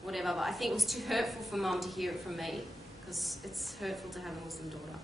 whatever. But I think it was too hurtful for mum to hear it from me, because it's hurtful to have a Muslim daughter.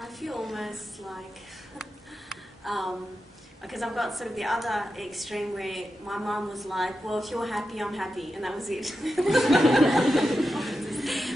I feel almost like, um, because I've got sort of the other extreme where my mum was like, well, if you're happy, I'm happy, and that was it.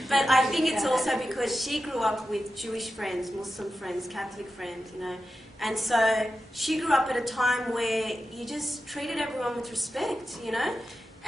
but I think it's also because she grew up with Jewish friends, Muslim friends, Catholic friends, you know, and so she grew up at a time where you just treated everyone with respect, you know,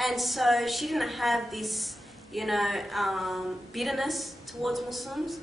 and so she didn't have this, you know, um, bitterness towards Muslims.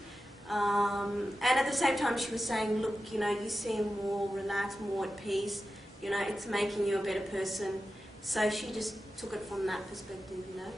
Um, and at the same time, she was saying, look, you know, you seem more relaxed, more at peace. You know, it's making you a better person. So she just took it from that perspective, you know.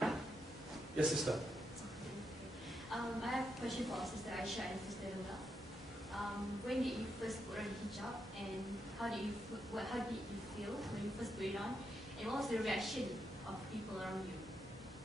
Yeah. Yes, sister. Um, I have a question for Sister Aisha and Sister Luna. Um, when did you first put on hijab, and how did you what, how did you feel when you first put it on, and what was the reaction of people around you?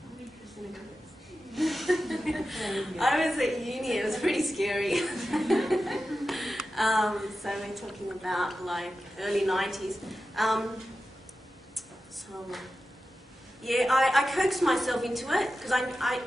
I'm interested in this. I was at uni, it was pretty scary. um, so we're talking about like early 90s. Um, so, yeah, I, I coaxed myself into it because I, I,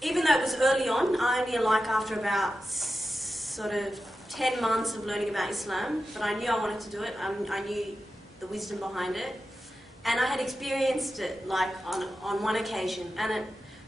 even though it was early on, I only like after about sort of 10 months of learning about Islam, but I knew I wanted to do it. I, I knew the wisdom behind it. And I had experienced it like on, on one occasion. And it,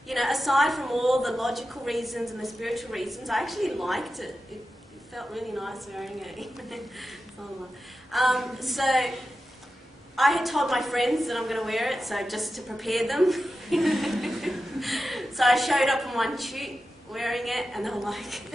you know, aside from all the logical reasons and the spiritual reasons, I actually liked it. It, it felt really nice wearing it. um, so I had told my friends that I'm going to wear it, so just to prepare them. so I showed up on one shoot wearing it, and they were like.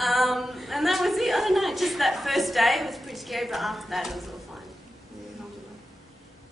um, and that was it. I don't know. Just that first day was pretty scary, but after that, it was all.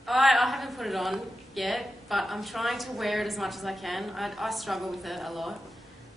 I, I haven't put it on yet, but I'm trying to wear it as much as I can. I, I struggle with it a lot.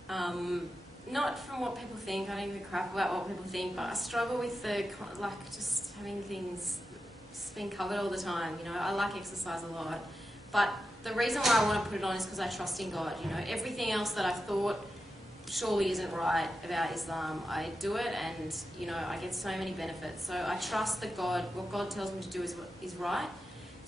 Um, not from what people think, I don't give a crap about what people think, but I struggle with the, like, just having things just being covered all the time. You know, I like exercise a lot. But the reason why I want to put it on is because I trust in God. You know, everything else that I've thought surely isn't right about Islam, I do it and, you know, I get so many benefits. So I trust that God, what God tells me to do is, is right.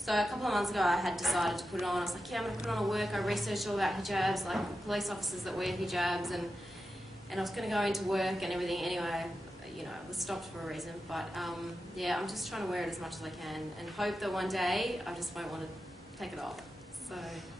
So a couple of months ago, I had decided to put it on. I was like, yeah, I'm going to put it on at work. I researched all about hijabs, like police officers that wear hijabs, and and I was going to go into work and everything. Anyway, you know, it was stopped for a reason. But um, yeah, I'm just trying to wear it as much as I can, and hope that one day I just won't want to take it off. So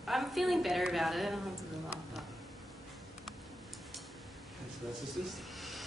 I'm feeling better about it. Thanks for sisters.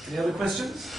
Any other questions?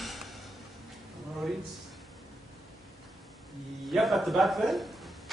Yep, at the back there.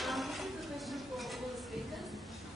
Um, this is a question for all the speakers.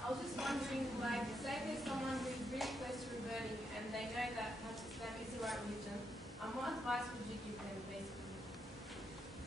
I was just wondering, like, say there's someone who's really close to reverting and they know that Hajj Islam is the right religion, um, what advice would you give them, basically?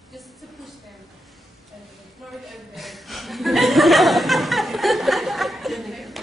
Just to push them. Not really over there.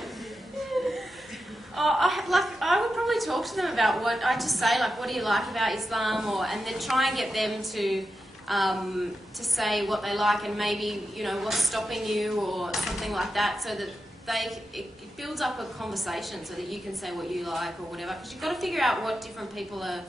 Oh, I, like I would probably talk to them about what I just say, like, what do you like about Islam, or and then try and get them to um, to say what they like and maybe you know what's stopping you or something like that, so that they it, it builds up a conversation so that you can say what you like or whatever. Because you've got to figure out what different people are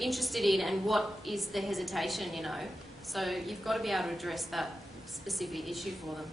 interested in and what is the hesitation, you know. So you've got to be able to address that specific issue for them.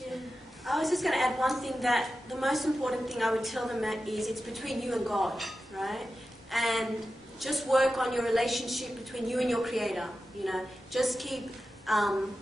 Question. I was just going to add one thing that the most important thing I would tell them is it's between you and God, right? And just work on your relationship between you and your Creator. You know, just keep, um,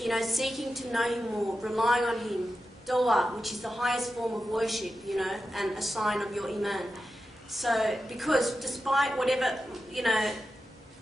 you know, seeking to know Him more, relying on Him. Dua, which is the highest form of worship, you know, and a sign of your iman. So, because despite whatever, you know,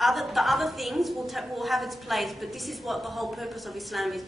other the other things will will have its place, but this is what the whole purpose of Islam is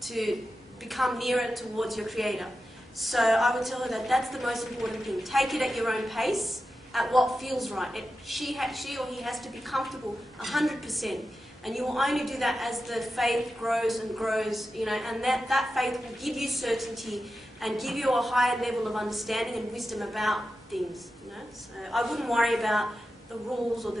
to become nearer towards your Creator. So I would tell her that that's the most important thing. Take it at your own pace at what feels right. It, she, ha- she or he has to be comfortable 100%. And you will only do that as the faith grows and grows, you know, and that, that faith will give you certainty and give you a higher level of understanding and wisdom about things, you know. So I wouldn't worry about the rules or the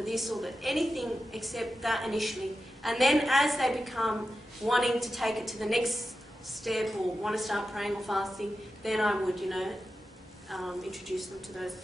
this or the anything except that initially. And then as they become wanting to take it to the next step or want to start praying or fasting, then I would, you know, um, introduce them to those.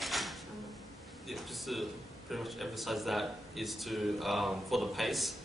Yeah, just to pretty much emphasize that is to um, for the pace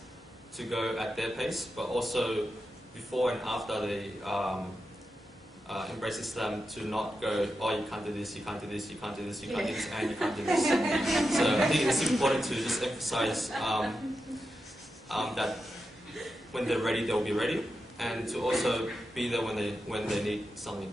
to go at their pace, but also before and after they um, uh, embrace Islam to not go, oh, you can't do this, you can't do this, you can't do this, you can't do this, and you can't do this. so I think it's important to just emphasize um, um, that when they're ready, they'll be ready, and to also be there when they when they need something.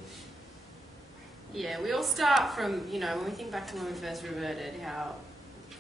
Yeah, we all start from, you know, when we think back to when we first reverted, how,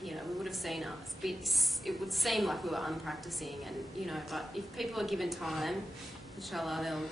you know, we would have seen us. Bits, it would seem like we were unpracticing, and, you know, but if people are given time, inshallah, they'll,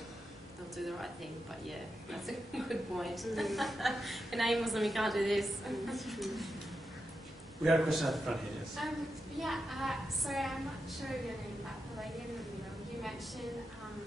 they'll do the right thing. But yeah, that's a good point. and now you're Muslim, you can't do this. We have a question at the front here, yes. Um, yeah, uh, sorry, I'm not sure of your name, but the lady in the middle, you mentioned um,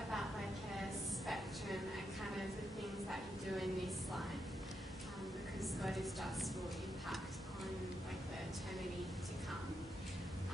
about like a spectrum and kind of the things that you do in this life, um, because God is just will impact on like the eternity to come.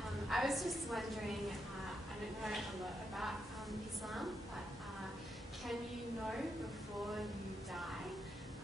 Um, I was just wondering, uh, I don't know a lot about um, Islam, but uh, can you know before you die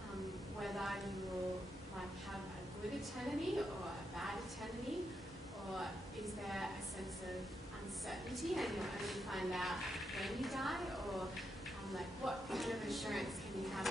um, whether you will like have a good eternity or a bad eternity, or is there a sense of uncertainty and you'll only find out when you die, or um, like what kind of assurance can you have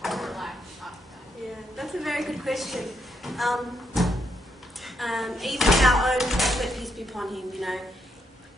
about your life after? Yeah, that's a very good question. Um, um, even our own upon him, you know,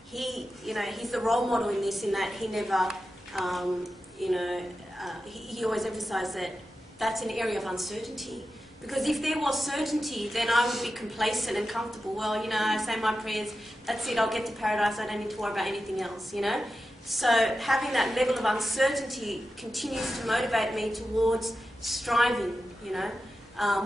he, you know, he's the role model in this, in that he never, um, you know, uh, he, he always emphasised that that's an area of uncertainty. Because if there was certainty, then I would be complacent and comfortable. Well, you know, I say my prayers, that's it, I'll get to paradise, I don't need to worry about anything else, you know? So having that level of uncertainty continues to motivate me towards striving, you know, um,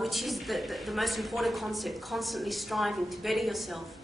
which is the, the, the most important concept, constantly striving to better yourself.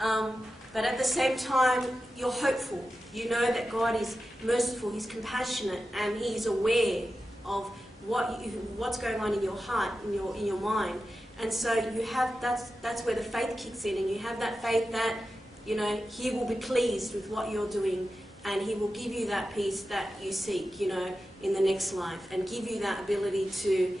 Um, but at the same time, you're hopeful. You know that God is merciful, He's compassionate, and He is aware of what you, what's going on in your heart, in your in your mind. And so you have that's that's where the faith kicks in, and you have that faith that you know He will be pleased with what you're doing, and He will give you that peace that you seek, you know, in the next life, and give you that ability to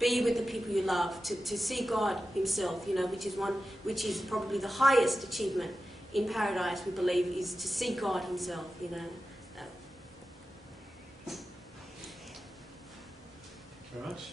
be with the people you love, to, to see God Himself, you know, which is one which is probably the highest achievement in paradise. We believe is to see God Himself, you know. Very much.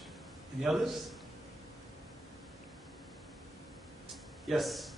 Any others? Yes,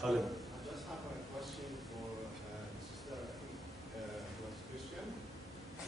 Khalid. I just have a question for uh, sister uh, who was Christian.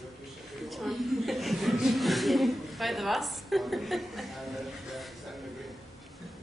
You're Christian. Both of us. and uh, Green.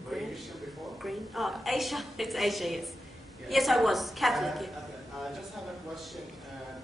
Were you Christian before? Green. Oh, Aisha. It's Aisha, Yes. Yes, I was Catholic. Uh, yeah. I just have a question. Uh,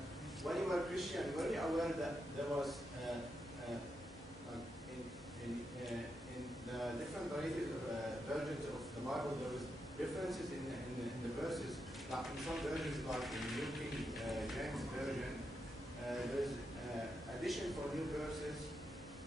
when you were Christian, were you aware that there was uh, uh, in in uh, in the different varieties of uh, versions of the Bible, there was differences in the, in the, in the verses. Like in some versions, like in New King uh, James version, uh, there's uh, addition for new verses,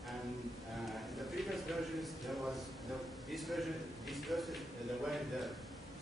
and uh, in the previous versions there was the, this version, these verses, uh, they weren't there.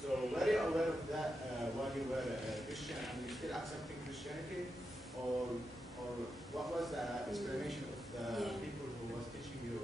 So were you aware of that uh, while you were a Christian and you still accepting Christianity, or or what was the explanation of the Yeah. people who was teaching you?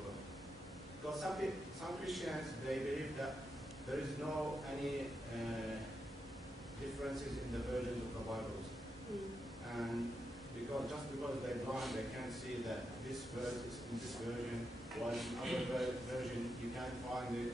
Because some peop some Christians they believe that there is no any uh, differences in the versions of the Bibles, Mm. and because just because they're blind they can't see that this verse is in this version, while in other ver- version you can't find it,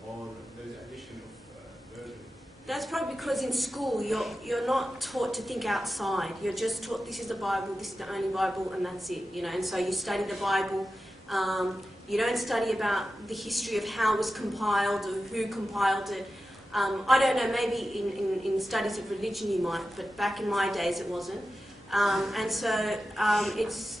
or there's addition of uh, version. That's probably because in school you're you're not taught to think outside. You're just taught this is the Bible, this is the only Bible, and that's it. You know, and so you study the Bible. Um, you don't study about the history of how it was compiled or who compiled it. Um, I don't know. Maybe in, in, in studies of religion you might, but back in my days it wasn't. Um, and so um, it's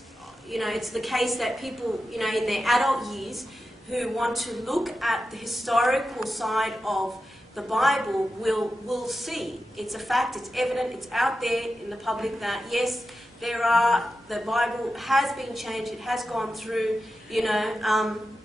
you know it's the case that people you know in their adult years who want to look at the historical side of the Bible will will see. It's a fact. It's evident. It's out there in the public that yes, there are the Bible has been changed. It has gone through, you know, um,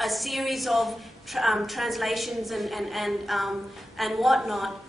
a series of um, translations and and and um, and whatnot.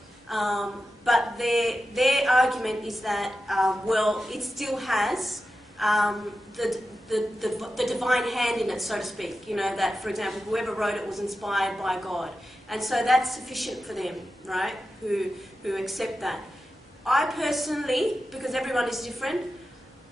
But their their argument is that uh, well, it still has um, the, the, the, the divine hand in it, so to speak. You know, that, for example, whoever wrote it was inspired by God. And so that's sufficient for them, right, who, who accept that. I personally, because everyone is different,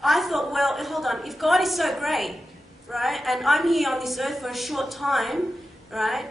I thought, well, hold on, if God is so great, right, and I'm here on this earth for a short time, right,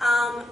um,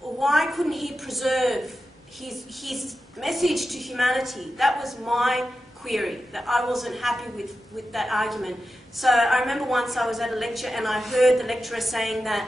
why couldn't He preserve His, his message to humanity? That was my query, that I wasn't happy with, with that argument. So I remember once I was at a lecture and I heard the lecturer saying that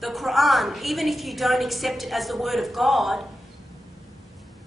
the Quran, even if you don't accept it as the word of God,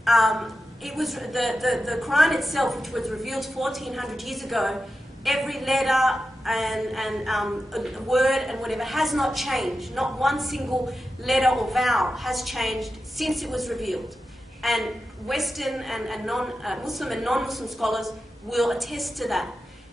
um, it was the, the, the Quran itself, which was revealed 1400 years ago, every letter and, and um, a word and whatever has not changed. Not one single letter or vowel has changed since it was revealed. And Western and, and non, uh, Muslim and non-Muslim scholars will attest to that.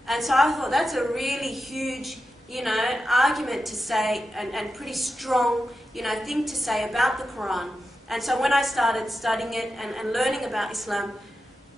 And so I thought that's a really huge, you know, argument to say and, and pretty strong, you know, thing to say about the Quran. And so when I started studying it and, and learning about Islam,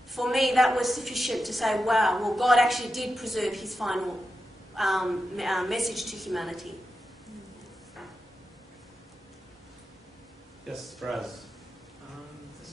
for me that was sufficient to say, wow, well God actually did preserve his final um, uh, message to humanity. Yes, Faraz.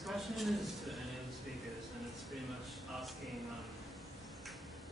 Question is to any of the speakers, and it's pretty much asking, um,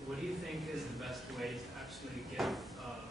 what do you think is the best way to actually give uh,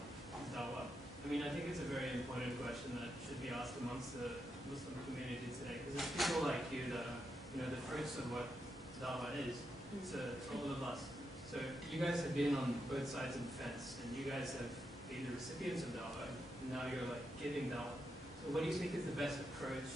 dawah? I mean, I think it's a very important question that should be asked amongst the Muslim community today, because there's people like you that are, you know, the fruits of what dawah is to, to all of us. So you guys have been on both sides of the fence, and you guys have been the recipients of dawah, and now you're like giving dawah. So what do you think is the best approach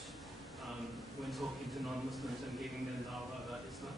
talking to non-Muslims and giving them dawah about Islam?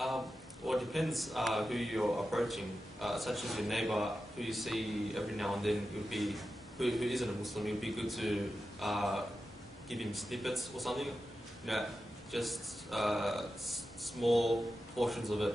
Um, well, it depends uh, who you're approaching, uh, such as your neighbor who you see every now and then. It would be who, who isn't a Muslim. It would be good to uh, give him snippets or something. You know, just uh, small portions of it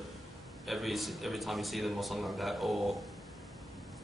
every every time you see them or something like that. Or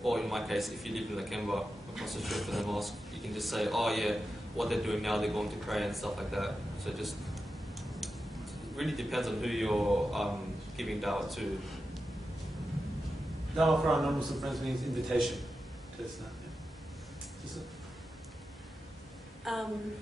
or in my case, if you live in Lakemba across the street from the mosque, you can just say, oh yeah, what they're doing now, they're going to pray and stuff like that. So it just really depends on who you're um, giving dawah to. Dawah for our non-Muslim friends means invitation to Islam. Um,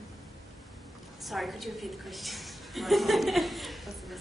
sorry, could you repeat the question?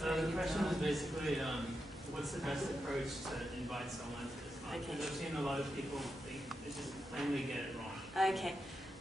Uh, the question was basically, um, what's the best approach to invite someone to Islam? Okay. Because I've seen a lot of people, they, they just plainly get it wrong. Okay.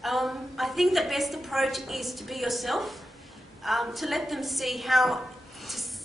Um, I think the best approach is to be yourself, um, to let them see how,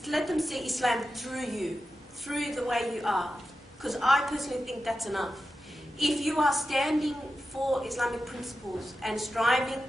to let them see Islam through you, through the way you are. Because I personally think that's enough. If you are standing for Islamic principles and striving,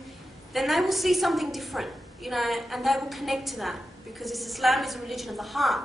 then they will see something different, you know, and they will connect to that. Because Islam is a religion of the heart,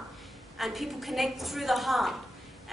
and people connect through the heart.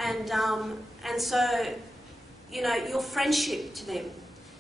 And, um, and so, you know, your friendship to them,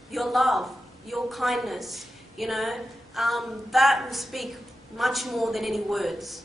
your love, your kindness, you know, um, that will speak much more than any words.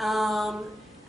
Um,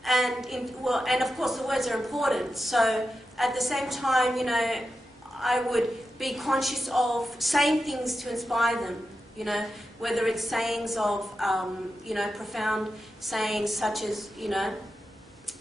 and, in, well, and of course, the words are important. So at the same time, you know, I would be conscious of saying things to inspire them. You know, whether it's sayings of, um, you know, profound sayings such as, you know,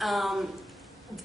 um,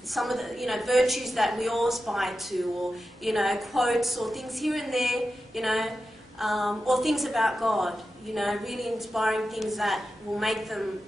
some of the you know virtues that we all aspire to, or you know quotes or things here and there, you know, um, or things about God. You know, really inspiring things that will make them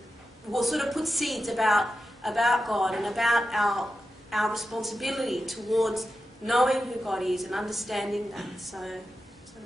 will sort of put seeds about about God and about our our responsibility towards knowing who God is and understanding that. So,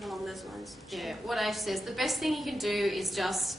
along those lines. Yeah, what Ash says, the best thing you can do is just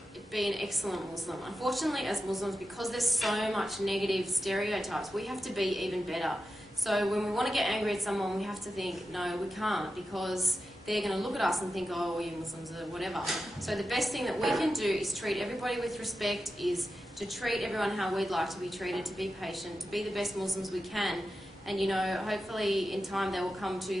be an excellent Muslim. Unfortunately, as Muslims, because there's so much negative stereotypes, we have to be even better. So when we want to get angry at someone, we have to think, no, we can't, because they're going to look at us and think, oh, you Muslims are whatever. So the best thing that we can do is treat everybody with respect, is to treat everyone how we'd like to be treated, to be patient, to be the best Muslims we can, And you know, hopefully in time they will come to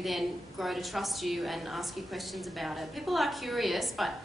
then grow to trust you and ask you questions about it. People are curious, but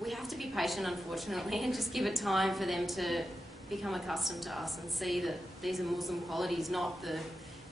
we have to be patient, unfortunately, and just give it time for them to become accustomed to us and see that these are Muslim qualities, not the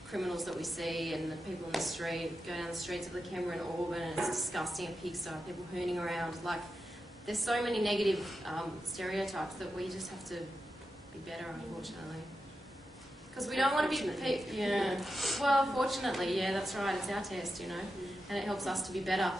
criminals that we see and the people in the street, go down the streets of Lakemba and Auburn, and it's disgusting, a pigsty, people hooning around. Like, there's so many negative um, stereotypes that we just have to be better, unfortunately. Because we don't want to be, pe- yeah. Well, fortunately, yeah, that's right. It's our test, you know, and it helps us to be better.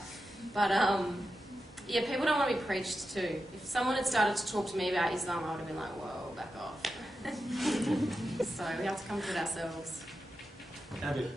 But um, yeah, people don't want to be preached to. If someone had started to talk to me about Islam, I would have been like, whoa, back off. so we have to come to it ourselves. Nabil.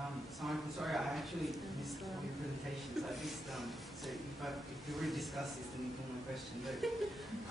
Um, so I'm sorry, I actually missed your presentations. I missed, um, so if, I, if you already discussed this, then you can my question. But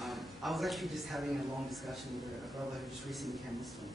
um, I was actually just having a long discussion with a, a brother who just recently became Muslim.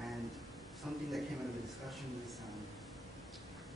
And something that came out of the discussion was um,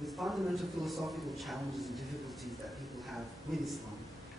with fundamental philosophical challenges and difficulties that people have with Islam.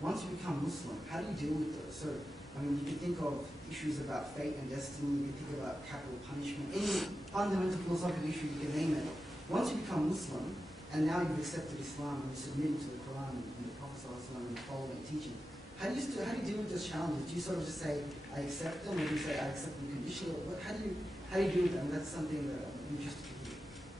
Once you become Muslim, how do you deal with those? So, I mean, you can think of issues about fate and destiny, you can think about capital punishment, any fundamental philosophical issue you can name it. Once you become Muslim, and now you've accepted Islam and you're submitting to the Quran and the Prophet and following teaching, how do you how do you deal with those challenges? Do you sort of just say I accept them, or do you say I accept them conditionally? How do you how do you deal with them? That's something that I'm interested.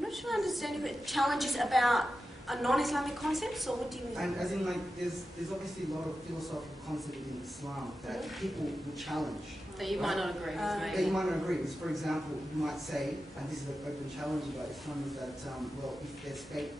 I'm not sure I understand if it challenges about a non-Islamic concepts, or what do you mean? And as in, like, there's there's obviously a lot of philosophical concepts in Islam that people will challenge. That you might not agree with, That maybe. you might not agree with. For example, you might say, and this is a open challenge about Islam, is that um, well, if there's fate,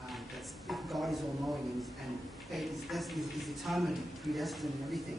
um, that's if God is all knowing and, and fate is, is, is determined, predestined, and everything,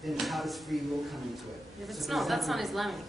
then how does free will come into it? Yeah, but So it's for not. That's not Islamic.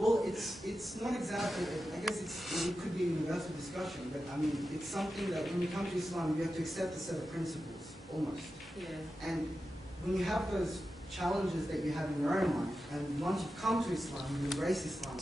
Well, it's it's not exactly. I guess it's it could be an universal discussion, but I mean it's something that when you come to Islam, you have to accept a set of principles almost. Yeah. And when you have those challenges that you have in your own life, and once you've come to Islam, you embrace Islam.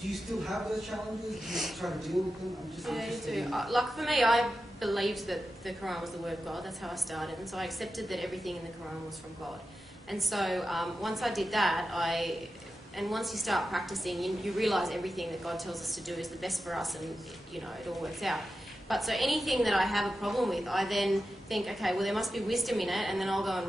Do you still have those challenges? Do you try to deal with them? I'm just Yeah, you interested. do. Uh, Like for me, I believed that the Quran was the word of God. That's how I started, and so I accepted that everything in the Quran was from God. And so um, once I did that, I and once you start practicing, you, you realize everything that God tells us to do is the best for us, and you know it all works out. But so anything that I have a problem with, I then think, okay, well there must be wisdom in it, and then I'll go and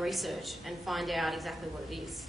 research and find out exactly what it is.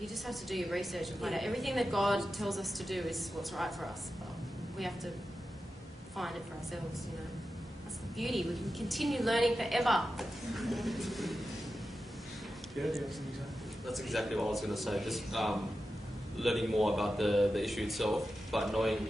You just have to do your research and find out everything that God tells us to do is what's right for us. But we have to find it for ourselves, you know. That's the beauty. We can continue learning forever. Yeah, do you have something to say? That's exactly what I was going to say. Just um, learning more about the, the issue itself, but knowing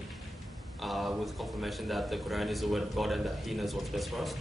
uh, with confirmation that the Quran is the word of God and that He knows what's best for us.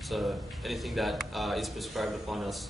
So anything that uh, is prescribed upon us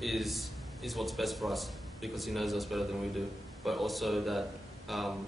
is is what's best for us because He knows us better than we do. But also that um,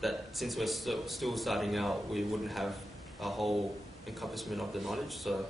that since we're still, still starting out, we wouldn't have a whole encompassment of the knowledge. So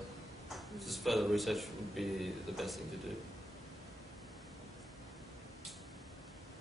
just further research would be the best thing to do.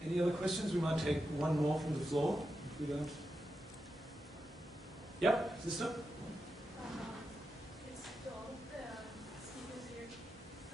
Any other questions? We might take one more from the floor. If we don't. Yep, sister. It's Dawn, uh, speakers here.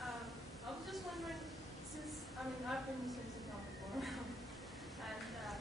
Um, I was just wondering, since, I mean, I've been Muslim since I was born. And, uh,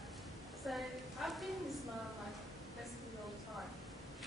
so I've been in Islam like basically all the time.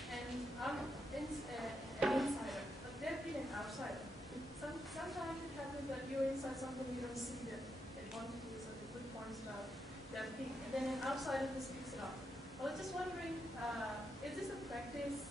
And I'm in, uh, an insider, but they've been an outsider. Some, sometimes it happens that you're inside something you don't see the advantages or the good points about that thing. And then an outsider just picks it up. I was just wondering, uh, is this a practice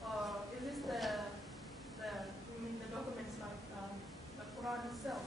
or is this the, the, I mean, the documents like um, the Quran itself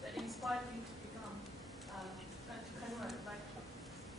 that inspired you to become, uh, uh, to convert? Like,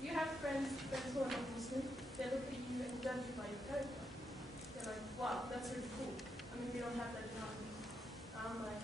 you have friends, friends who are not Muslim, they look at you and judge you by your character. They're like, wow, that's really cool. I mean, we don't have that in our religion. I'm like,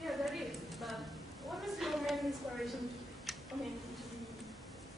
yeah, there is. But what was your main inspiration to, I mean, to be,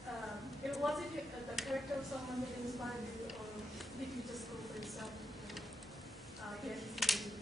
um, it, was it uh, the character of someone that inspired you, or did you just go for yourself to uh, get into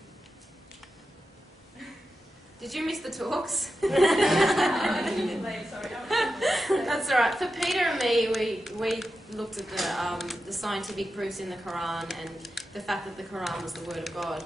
Did you miss the talks? I didn't late, sorry. That's all right. For Peter and me, we, we looked at the, um, the scientific proofs in the Quran and the fact that the Quran was the word of God. Is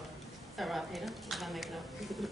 that right, Peter? Did I make it up?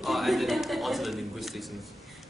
Oh, and then onto the linguistics and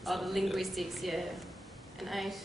Oh, the linguistics, yeah. An eight.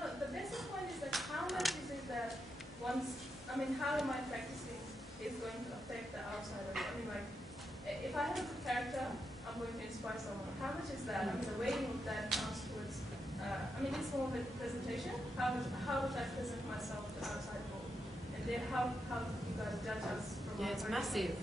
No, the basic point is that how much is it that once, I mean, how am I practicing is going to affect the outside of it? I mean, like, if I have a good character, I'm going to inspire someone. How much is that? I mean, the weighting of that counts towards, uh, I mean, it's more of a presentation. How does, how would I present myself to outside world? And then how, how do you guys judge us from Yeah, it's point of view? massive.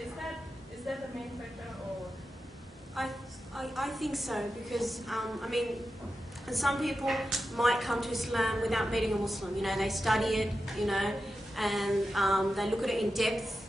Is that, is that the main factor or? I, I, I think so because um, I mean, some people might come to Islam without meeting a Muslim. You know, they study it, you know, and um, they look at it in depth,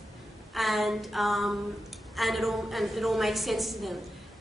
and um, and it all and it all makes sense to them.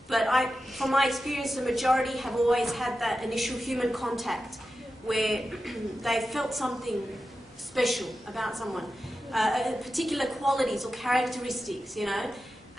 But I, from my experience, the majority have always had that initial human contact where they felt something special about someone, uh, uh, particular qualities or characteristics, you know,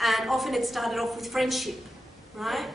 and often it started off with friendship, right?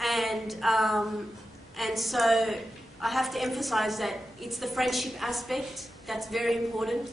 And um, and so I have to emphasise that it's the friendship aspect that's very important.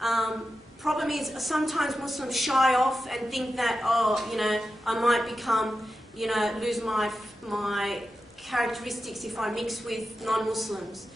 Um, problem is sometimes Muslims shy off and think that oh you know I might become you know lose my my characteristics if I mix with non-Muslims.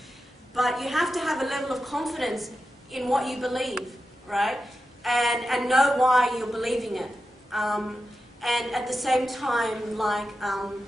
But you have to have a level of confidence in what you believe, right? And and know why you're believing it. Um, and at the same time, like um,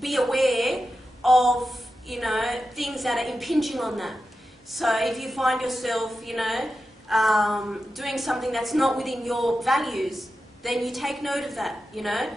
be aware of you know things that are impinging on that. So if you find yourself, you know, um, doing something that's not within your values, then you take note of that, you know.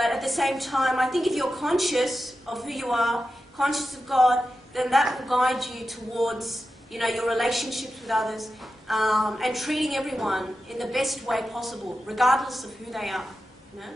But at the same time, I think if you're conscious of who you are, conscious of God, then that will guide you towards, you know, your relationships with others um, and treating everyone in the best way possible, regardless of who they are. You know.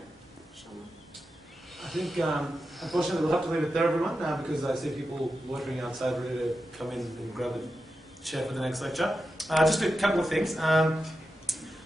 I think, um, unfortunately, we'll have to leave it there, everyone, uh, because I see people loitering outside ready to come in and grab a chair for the next lecture. Uh, just a couple of things. Um,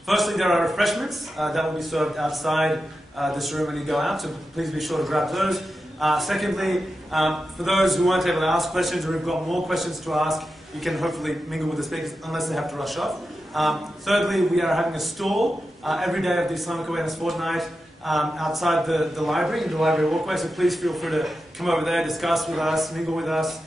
firstly, there are refreshments uh, that will be served outside uh, this room when you go out, so please be sure to grab those. Uh, secondly, um, for those who weren't able to ask questions or who've got more questions to ask, you can hopefully mingle with the speakers unless they have to rush off. Um, thirdly, we are having a stall uh, every day of the Islamic Awareness Fortnight um, outside the, the library, in the library walkway, so please feel free to come over there, discuss with us, mingle with us,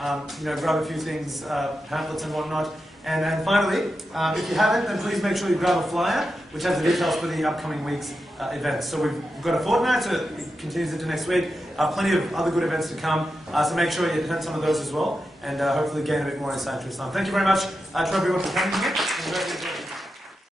um, you know, grab a few things, uh, pamphlets and whatnot. And then finally, um, if you haven't, then please make sure you grab a flyer, which has the details for the upcoming week's uh, events. So we've got a fortnight, so it continues into next week. Uh, plenty of other good events to come, uh, so make sure you attend some of those as well, and uh, hopefully gain a bit more insight to Islam. Thank you very much uh, to everyone for coming here.